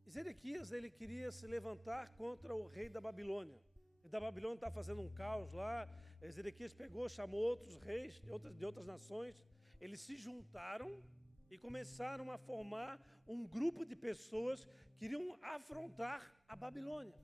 E Zedequias ele queria se levantar contra o rei da Babilônia. E da Babilônia está fazendo um caos lá. Zedequias pegou, chamou outros reis de outras, de outras nações. Eles se juntaram e começaram a formar um grupo de pessoas que iriam afrontar a Babilônia.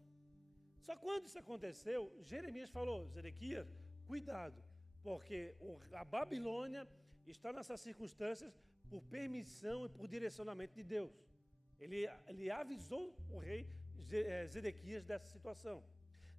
Só quando isso aconteceu, Jeremias falou: Zedequias, cuidado, porque a Babilônia está nessas circunstâncias por permissão e por direcionamento de Deus. Ele, ele avisou o rei eh, Zedequias dessa situação.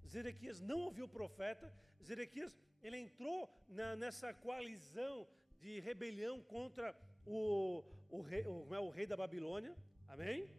Zedequias não ouviu o profeta, Zedequias ele entrou na, nessa coalizão de rebelião contra o, o, rei, o, é, o rei da Babilônia, amém?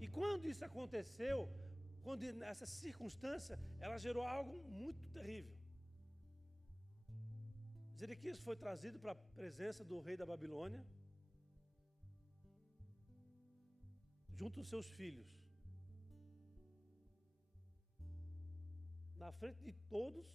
E quando isso aconteceu, quando essa circunstância, ela gerou algo muito terrível. Zedequias foi trazido para a presença do rei da Babilônia, junto aos seus filhos. Na frente de todos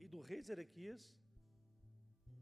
e do rei Zedequias,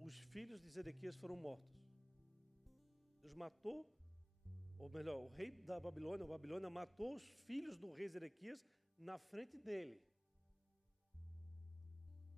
os filhos de Zedequias foram mortos. Deus matou, ou melhor, o rei da Babilônia, a Babilônia matou os filhos do rei Zedequias na frente dele.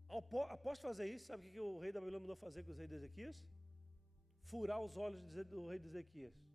Após fazer isso, sabe o que o rei da Babilônia mandou fazer com os reis de Ezequias? Furar os olhos do rei de Ezequias.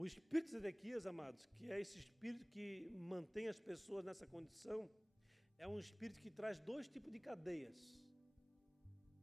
O espírito de Ezequias, amados, que é esse espírito que mantém as pessoas nessa condição, é um espírito que traz dois tipos de cadeias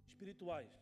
espirituais.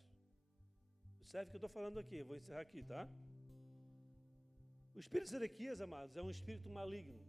Observe o que eu estou falando aqui, vou encerrar aqui, tá? O espírito de Zedequias, amados, é um espírito maligno,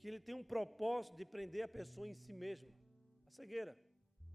que ele tem um propósito de prender a pessoa em si mesma, a cegueira.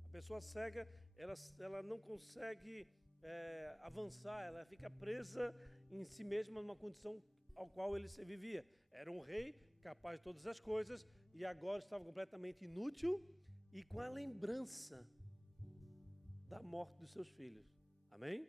A pessoa cega, ela, ela não consegue é, avançar, ela fica presa em si mesma numa condição ao qual ele se vivia. Era um rei capaz de todas as coisas e agora estava completamente inútil e com a lembrança da morte dos seus filhos. Amém?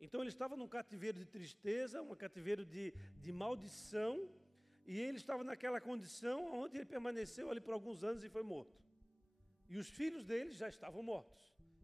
Então ele estava num cativeiro de tristeza, um cativeiro de, de maldição, e ele estava naquela condição onde ele permaneceu ali por alguns anos e foi morto. E os filhos dele já estavam mortos.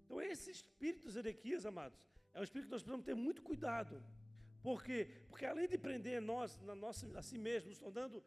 Então esse espírito Zedequias, amados, é um espírito que nós precisamos ter muito cuidado. Por quê? Porque além de prender nós, na nossa, a si mesmos, tornando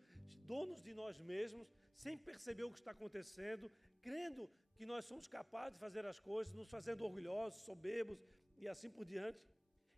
donos de nós mesmos, sem perceber o que está acontecendo, crendo que nós somos capazes de fazer as coisas, nos fazendo orgulhosos, soberbos e assim por diante,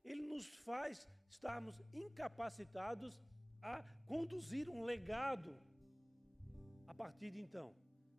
ele nos faz estarmos incapacitados a conduzir um legado a partir de então.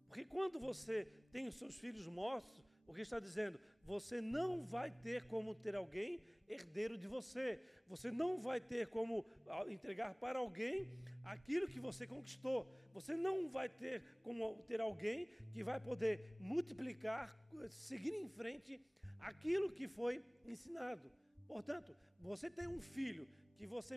Porque quando você tem os seus filhos mortos, o que está dizendo? Você não vai ter como ter alguém herdeiro de você. Você não vai ter como entregar para alguém aquilo que você conquistou. Você não vai ter como ter alguém que vai poder multiplicar, seguir em frente aquilo que foi ensinado. Portanto, você tem um filho que você,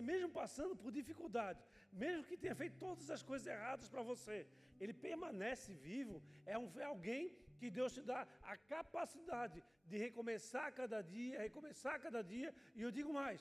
mesmo passando por dificuldade, mesmo que tenha feito todas as coisas erradas para você, ele permanece vivo, é, um, é alguém que Deus te dá a capacidade de recomeçar cada dia, recomeçar cada dia, e eu digo mais: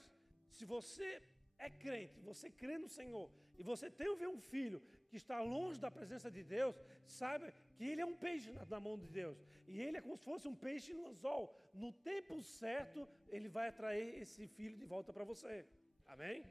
se você é crente, você crê no Senhor, e você tem um filho que está longe da presença de Deus, saiba que ele é um peixe na, mão de Deus. E ele é como se fosse um peixe no anzol. No tempo certo, ele vai atrair esse filho de volta para você. Amém?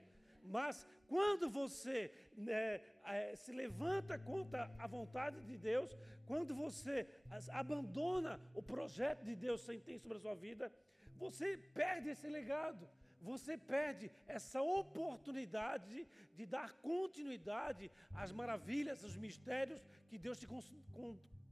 Mas quando você né, é, se levanta contra a vontade de Deus, quando você abandona o projeto de Deus sem ter sobre a sua vida, você perde esse legado você perde essa oportunidade de dar continuidade às maravilhas, aos mistérios que Deus te,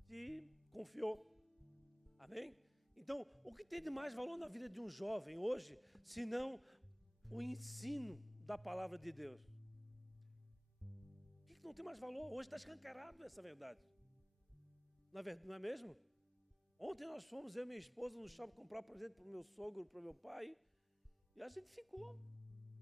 te confiou. Amém? Então, o que tem de mais valor na vida de um jovem hoje, senão o ensino da palavra de Deus? O que não tem mais valor? Hoje está escancarado essa verdade. Não é mesmo? Ontem nós fomos, eu e minha esposa, no shopping comprar presente para o meu sogro, para o meu pai. E a gente ficou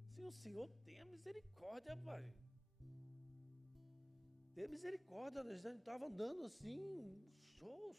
assim, o Senhor tenha misericórdia, pai. Tenha misericórdia, a gente estava andando assim, show.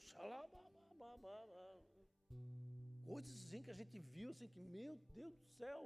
Coisas assim que a gente viu, assim, que, meu Deus do céu.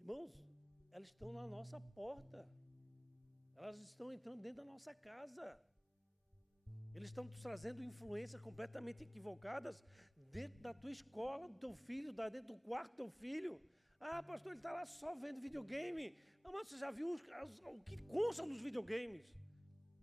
Irmãos, elas estão na nossa porta. Elas estão entrando dentro da nossa casa. Eles estão trazendo influências completamente equivocadas dentro da tua escola, do teu filho, dentro do quarto do teu filho. Ah, pastor, ele está lá só vendo videogame. Ah, mas você já viu os, as, o que consta nos videogames?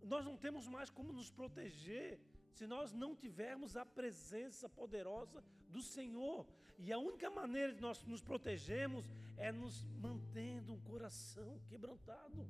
Nós não temos mais como nos proteger se nós não tivermos a presença poderosa do Senhor. E a única maneira de nós nos protegermos é nos mantendo um coração quebrantado.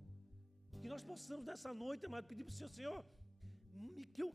Que nós possamos nessa noite, amado, pedir para o Senhor, Senhor, que eu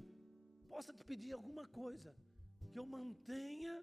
possa te pedir alguma coisa. Que eu mantenha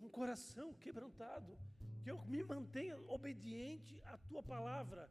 um coração quebrantado, que eu me mantenha obediente à tua palavra,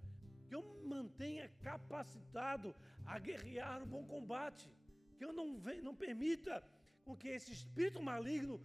que eu me mantenha capacitado a guerrear o bom combate, que eu não, não permita com que esse espírito maligno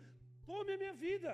tome a minha vida,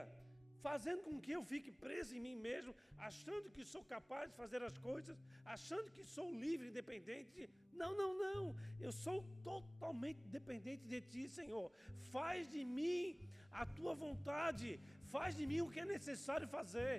fazendo com que eu fique preso em mim mesmo, achando que sou capaz de fazer as coisas, achando que sou livre, independente. Não, não, não. Eu sou totalmente dependente de Ti, Senhor. Faz de mim a Tua vontade. Faz de mim o que é necessário fazer.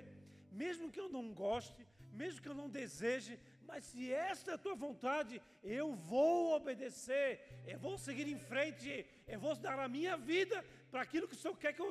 Mesmo que eu não goste, mesmo que eu não deseje, mas se esta é a tua vontade, eu vou obedecer, eu vou seguir em frente, eu vou dar a minha vida para aquilo que o Senhor quer que eu,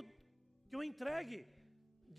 que eu entregue.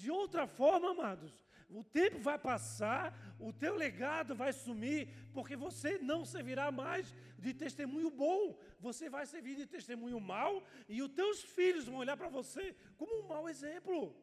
De outra forma, amados, o tempo vai passar, o teu legado vai sumir, porque você não servirá mais de testemunho bom, você vai servir de testemunho mau, e os teus filhos vão olhar para você como um mau exemplo.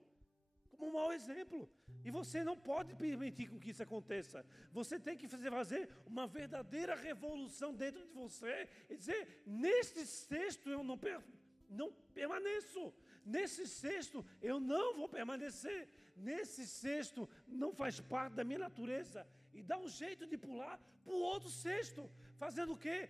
Como um mau exemplo. E você não pode permitir que isso aconteça. Você tem que fazer, uma verdadeira revolução dentro de você e dizer: neste texto eu não, per, não permaneço. Nesse cesto eu não vou permanecer. Nesse cesto não faz parte da minha natureza. E dá um jeito de pular para o outro cesto. Fazendo o quê?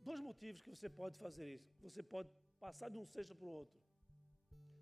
Dois motivos que você pode fazer isso. Você pode passar de um cesto para o outro.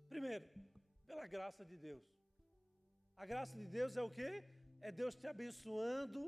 Primeiro, pela graça de Deus. A graça de Deus é o quê? É Deus te abençoando,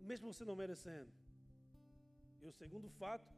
mesmo você não merecendo. E o segundo fato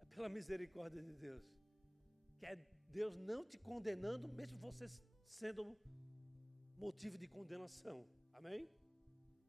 é pela misericórdia de Deus. Que é Deus não te condenando, mesmo você sendo motivo de condenação. Amém?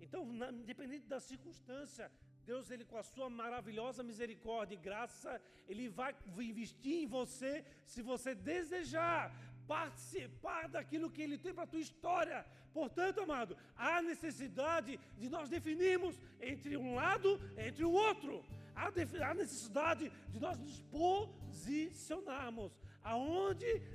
Então, na, independente da circunstância, Deus, ele com a sua maravilhosa misericórdia e graça, ele vai investir em você se você desejar participar daquilo que ele tem para a tua história. Portanto, amado, há necessidade de nós definirmos entre um lado e entre o outro. Há, necessidade de nós nos posicionarmos aonde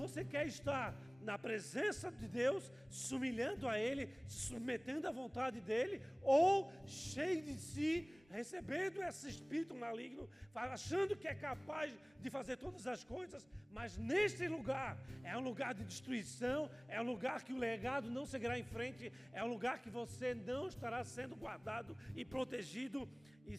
você quer estar? Na presença de Deus, se humilhando a Ele, se submetendo à vontade dEle, ou cheio de si, recebendo esse espírito maligno, achando que é capaz de fazer todas as coisas, mas neste lugar é um lugar de destruição, é um lugar que o legado não seguirá em frente, é um lugar que você não estará sendo guardado e protegido e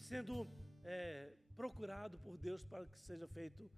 sendo é, procurado por Deus para que seja feito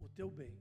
o teu bem,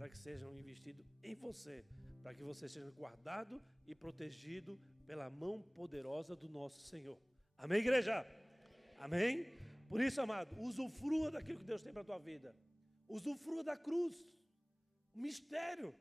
para que sejam investidos em você, para que você seja guardado e protegido pela mão poderosa do nosso Senhor. Amém, igreja? Amém? Por isso, amado, usufrua daquilo que Deus tem para a tua vida. Usufrua da cruz, o mistério,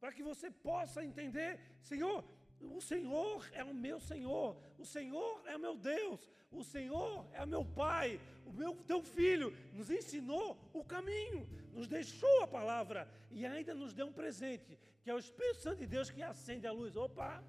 para que você possa entender, Senhor, o Senhor é o meu Senhor, o Senhor é o meu Deus, o Senhor é o meu Pai, o meu teu filho nos ensinou o caminho, nos deixou a palavra e ainda nos deu um presente, que é o Espírito Santo de Deus que acende a luz. Opa,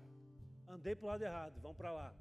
andei para o lado errado, vamos para lá.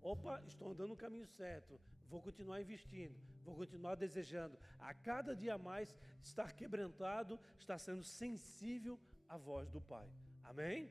Opa, estou andando no caminho certo, vou continuar investindo, vou continuar desejando a cada dia mais estar quebrantado, estar sendo sensível à voz do Pai. Amém?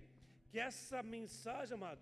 Que essa mensagem, amado,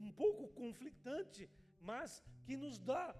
um pouco conflitante, mas que nos dá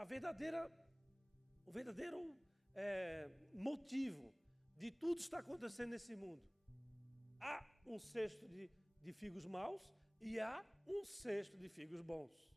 a verdadeira, o verdadeiro é, motivo de tudo estar acontecendo nesse mundo. Há um cesto de, de figos maus e há um cesto de figos bons.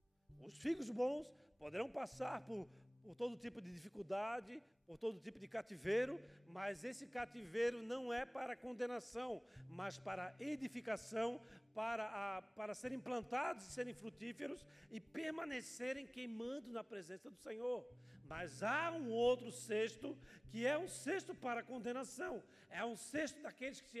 Os figos bons poderão passar por, por todo tipo de dificuldade, por todo tipo de cativeiro, mas esse cativeiro não é para condenação, mas para edificação, para, a, para serem plantados e serem frutíferos e permanecerem queimando na presença do Senhor. Mas há um outro cesto que é um cesto para condenação. É um cesto daqueles que se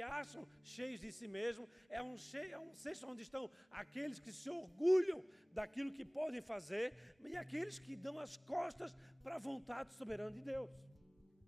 acham cheios de si mesmo. É um, cheio, é um cesto onde estão aqueles que se orgulham daquilo que podem fazer e aqueles que dão as costas para a vontade soberana de Deus.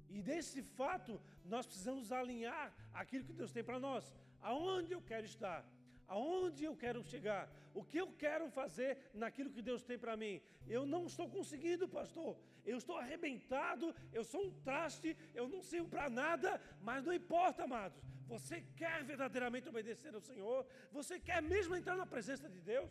E desse fato, nós precisamos alinhar aquilo que Deus tem para nós. Aonde eu quero estar? Aonde eu quero chegar? O que eu quero fazer naquilo que Deus tem para mim? Eu não estou conseguindo, pastor. Eu estou arrebentado, eu sou um traste, eu não sirvo para nada, mas não importa, amados. Você quer verdadeiramente obedecer ao Senhor? Você quer mesmo entrar na presença de Deus?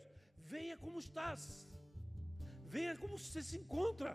Venha como estás. Venha como você se encontra.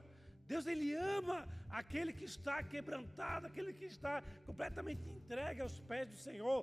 Deus ele ama aquele que está quebrantado, aquele que está completamente entregue aos pés do Senhor.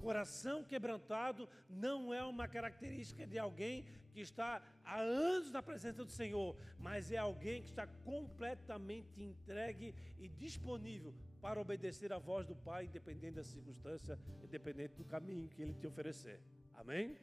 Coração quebrantado não é uma característica de alguém que está há anos na presença do Senhor, mas é alguém que está completamente entregue e disponível para obedecer à voz do Pai, independente da circunstância, independente do caminho que Ele te oferecer. Amém?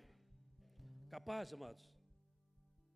Capaz, amados,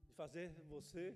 de fazer você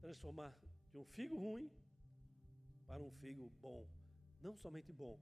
transformar de um figo ruim para um figo bom. Não somente bom,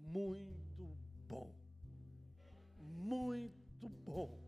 muito bom. Muito bom.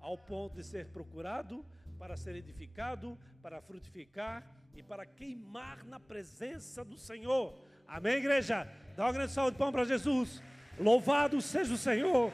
Ao ponto de ser procurado para ser edificado, para frutificar e para queimar na presença do Senhor. Amém, igreja? Dá uma grande salva de pão para Jesus. Louvado seja o Senhor.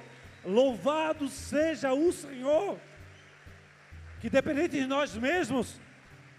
Louvado seja o Senhor. Que dependente de nós mesmos,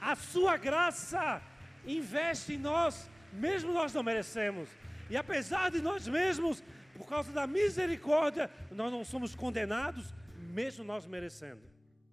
a sua graça investe em nós, mesmo nós não merecemos. E apesar de nós mesmos, por causa da misericórdia, nós não somos condenados, mesmo nós merecendo.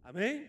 Amém?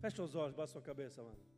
Feche os olhos, baixa sua cabeça, mano.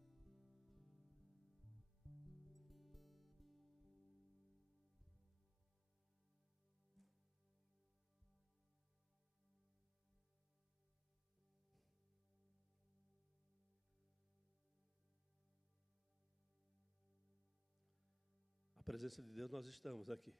Presença de Deus nós estamos aqui.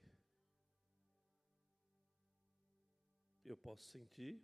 Eu posso sentir,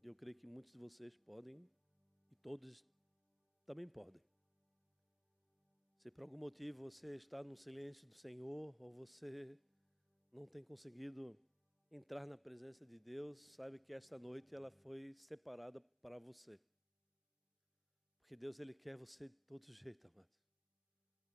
e eu creio que muitos de vocês podem, e todos também podem. Se por algum motivo você está no silêncio do Senhor, ou você não tem conseguido entrar na presença de Deus, saiba que esta noite ela foi separada para você. Porque Deus ele quer você de todo jeito, amado.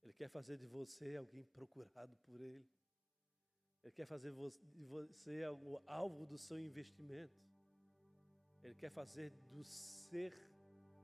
Ele quer fazer de você alguém procurado por Ele. Ele quer fazer de você o alvo do seu investimento. Ele quer fazer do ser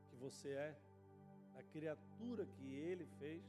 que você é, a criatura que Ele fez,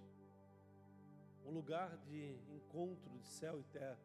um lugar de encontro de céu e terra,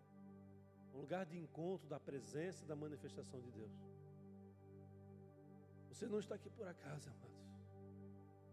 um lugar de encontro da presença e da manifestação de Deus. Você não está aqui por acaso, amados.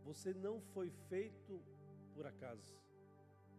Você não foi feito por acaso.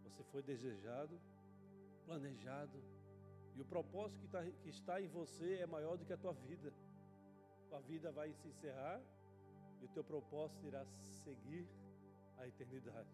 Você foi desejado, planejado, e o propósito que, tá, que está em você é maior do que a tua vida. Tua vida vai se encerrar e o teu propósito irá seguir a eternidade.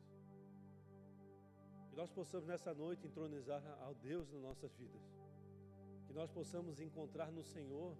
Que nós possamos nessa noite entronizar ao Deus nas nossas vidas. Que nós possamos encontrar no Senhor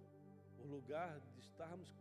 o lugar de estarmos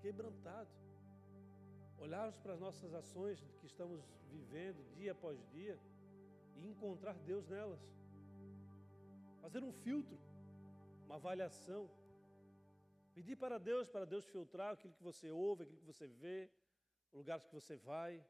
quebrantados. Olharmos para as nossas ações que estamos vivendo dia após dia e encontrar Deus nelas. Fazer um filtro, uma avaliação. Pedir para Deus, para Deus filtrar aquilo que você ouve, aquilo que você vê, os lugares que você vai.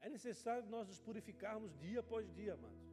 É necessário nós nos purificarmos dia após dia, amados.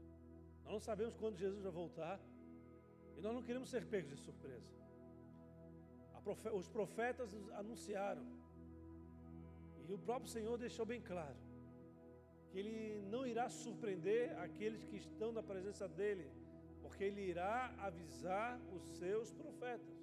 Nós não sabemos quando Jesus vai voltar. E nós não queremos ser pegos de surpresa. Os profetas anunciaram. E o próprio Senhor deixou bem claro que Ele não irá surpreender aqueles que estão na presença dEle, porque Ele irá avisar os seus profetas.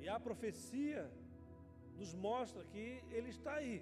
E a profecia nos mostra que Ele está aí.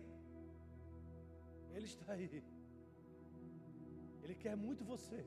Ele está aí. Ele quer muito você.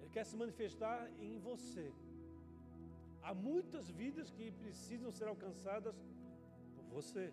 Ele quer se manifestar em você. Há muitas vidas que precisam ser alcançadas você.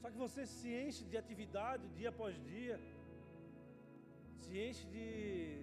Só que você se enche de atividade dia após dia, se enche de,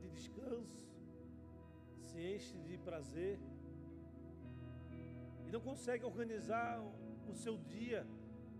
de descanso, se enche de prazer, e não consegue organizar o seu dia,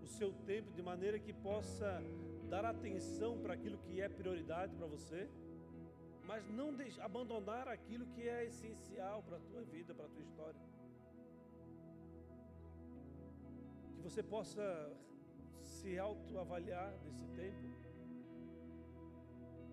o seu tempo, de maneira que possa dar atenção para aquilo que é prioridade para você, mas não abandonar aquilo que é essencial para a tua vida, para a tua história. Você possa se autoavaliar nesse tempo.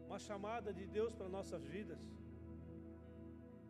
Uma chamada de Deus para nossas vidas.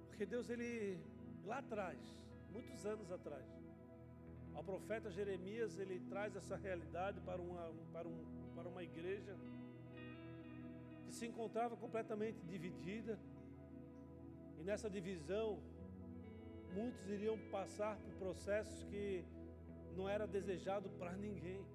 Porque Deus, ele, lá atrás, muitos anos atrás, ao profeta Jeremias, ele traz essa realidade para uma, para, um, para uma igreja que se encontrava completamente dividida. E nessa divisão, muitos iriam passar por processos que não era desejado para ninguém.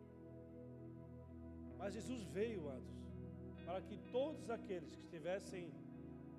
Mas Jesus veio, amados, para que todos aqueles que estivessem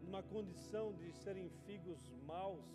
numa condição de serem figos maus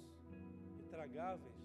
e tragáveis,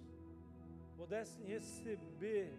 pudessem receber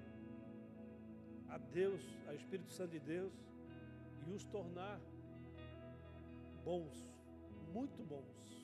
a Deus, ao Espírito Santo de Deus, e os tornar bons, muito bons.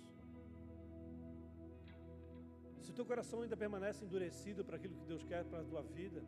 Se o teu coração ainda permanece endurecido para aquilo que Deus quer para a tua vida,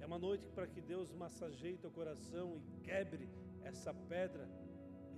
é uma noite para que Deus massageie teu coração e quebre essa pedra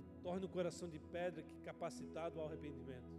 e torne o coração de pedra que capacitado ao arrependimento.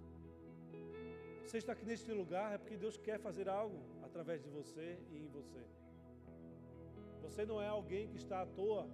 Você está aqui neste lugar é porque Deus quer fazer algo através de você e em você. Você não é alguém que está à toa.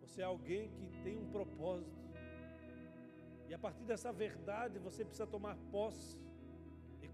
Você é alguém que tem um propósito. E a partir dessa verdade você precisa tomar posse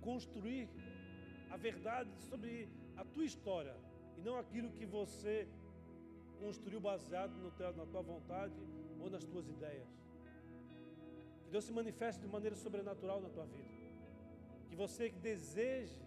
construir a verdade sobre a tua história e não aquilo que você construiu baseado teu, na tua vontade ou nas tuas ideias. Que Deus se manifeste de maneira sobrenatural na tua vida. Que você deseje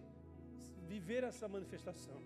viver essa manifestação.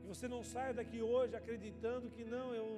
Que você não saia daqui hoje acreditando que não, eu,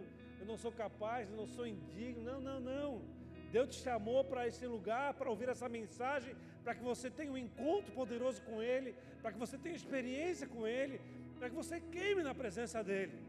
eu não sou capaz, eu não sou indigno. Não, não, não. Deus te chamou para esse lugar, para ouvir essa mensagem, para que você tenha um encontro poderoso com Ele, para que você tenha experiência com Ele, para que você queime na presença dEle.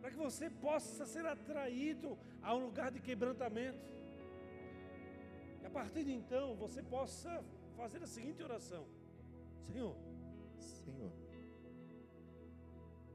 para que você possa ser atraído a um lugar de quebrantamento. E a partir de então você possa fazer a seguinte oração: Senhor, Senhor,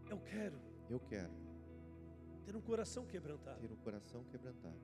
eu quero eu quero ter um coração quebrantado. ter um coração quebrantado.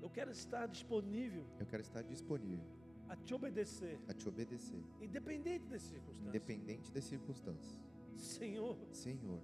Eu quero estar disponível Eu quero estar disponível a te obedecer, a te obedecer, independente das circunstâncias. independente das circunstâncias. Senhor, Senhor,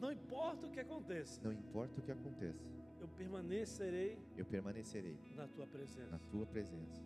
não importa o que aconteça, não importa o que aconteça, eu permanecerei eu permanecerei na tua presença. na tua presença.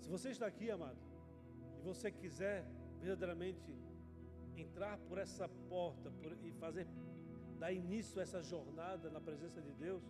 Se você está aqui, amado, e você quiser verdadeiramente entrar por essa porta por- e fazer dar início a essa jornada na presença de Deus,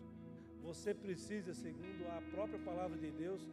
você precisa, segundo a própria palavra de Deus,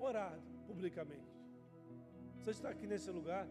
orar publicamente. Você está aqui nesse lugar,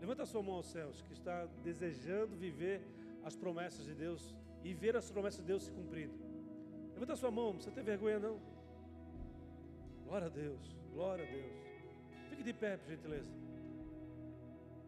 levanta sua mão aos céus, que está desejando viver as promessas de Deus e ver as promessas de Deus se cumprindo. Levanta sua mão, precisa ter vergonha não. Glória a Deus, glória a Deus. Fique de pé, por gentileza.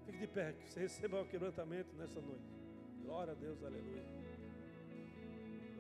Fique de pé, que você receba o quebrantamento nessa noite. Glória a Deus, aleluia.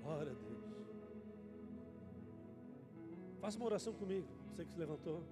Glória a Deus. Faça uma oração comigo, você que se levantou.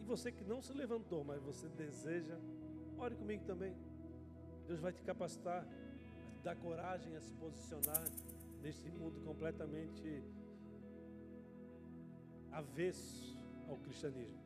E você que não se levantou, mas você deseja, ore comigo também. Deus vai te capacitar, a te dar coragem a se posicionar neste mundo completamente avesso ao cristianismo.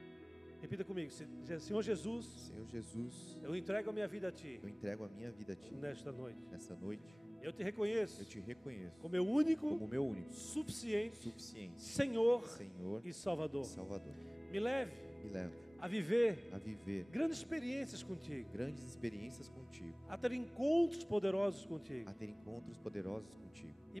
Repita comigo, Se- Senhor Jesus, Senhor Jesus, eu entrego a minha vida a Ti eu entrego a minha vida a ti nesta noite. nessa noite. Eu te reconheço Eu te reconheço como meu único, como meu único, suficiente suficiente Senhor Senhor e Salvador. Salvador. Me leve Me leva a viver a viver grandes experiências contigo, grandes experiências contigo, a ter encontros poderosos contigo a ter encontros poderosos contigo e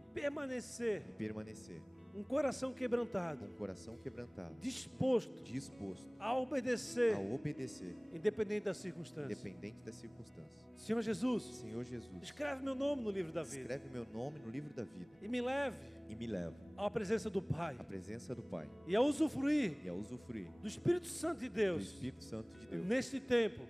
permanecer e permanecer um coração quebrantado, o coração quebrantado, disposto disposto a obedecer, a obedecer, independente das circunstâncias. independente das circunstâncias. Senhor Jesus, Senhor Jesus, escreve meu nome no livro da vida. Escreve meu nome no livro da vida. E me leve e me leva à presença do Pai. à presença do Pai. E a usufruir e a usufruir do Espírito Santo de do Deus Espírito Santo de Deus neste tempo,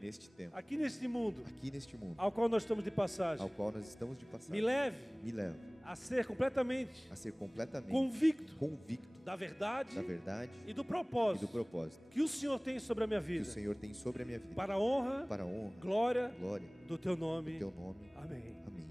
neste tempo, aqui neste mundo aqui neste mundo, ao qual nós estamos de passagem. ao qual nós estamos de passagem. Me leve Me leva a ser completamente a ser completamente convicto convicto da verdade da verdade e do e propósito do propósito que o Senhor tem sobre a minha que vida, o Senhor tem sobre a minha vida, para a honra, para a honra, glória glória do teu do nome. teu nome. Amém. Amém.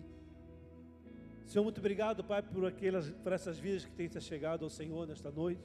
Senhor, muito obrigado, Pai, por aquelas, por essas vidas que têm se chegado ao Senhor nesta noite.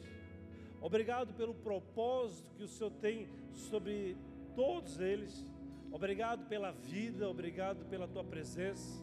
Obrigado pelo propósito que o Senhor tem sobre todos eles. Obrigado pela vida, obrigado pela tua presença.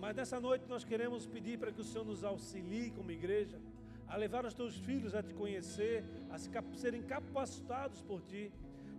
Mas nessa noite nós queremos pedir para que o Senhor nos auxilie como igreja a levar os teus filhos a te conhecer, a serem capacitados por ti,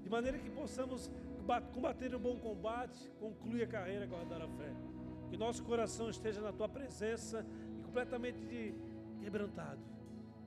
de maneira que possamos ba- combater o bom combate, concluir a carreira, guardar a fé. Que nosso coração esteja na tua presença e completamente quebrantado,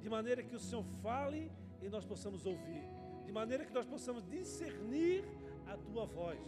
de maneira que o Senhor fale e nós possamos ouvir, de maneira que nós possamos discernir a tua voz,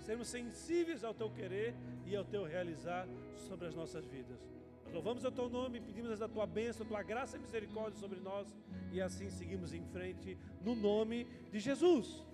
sermos sensíveis ao teu querer e ao teu realizar sobre as nossas vidas. Nós louvamos o teu nome pedimos a tua bênção, a tua graça e misericórdia sobre nós e assim seguimos em frente no nome de Jesus.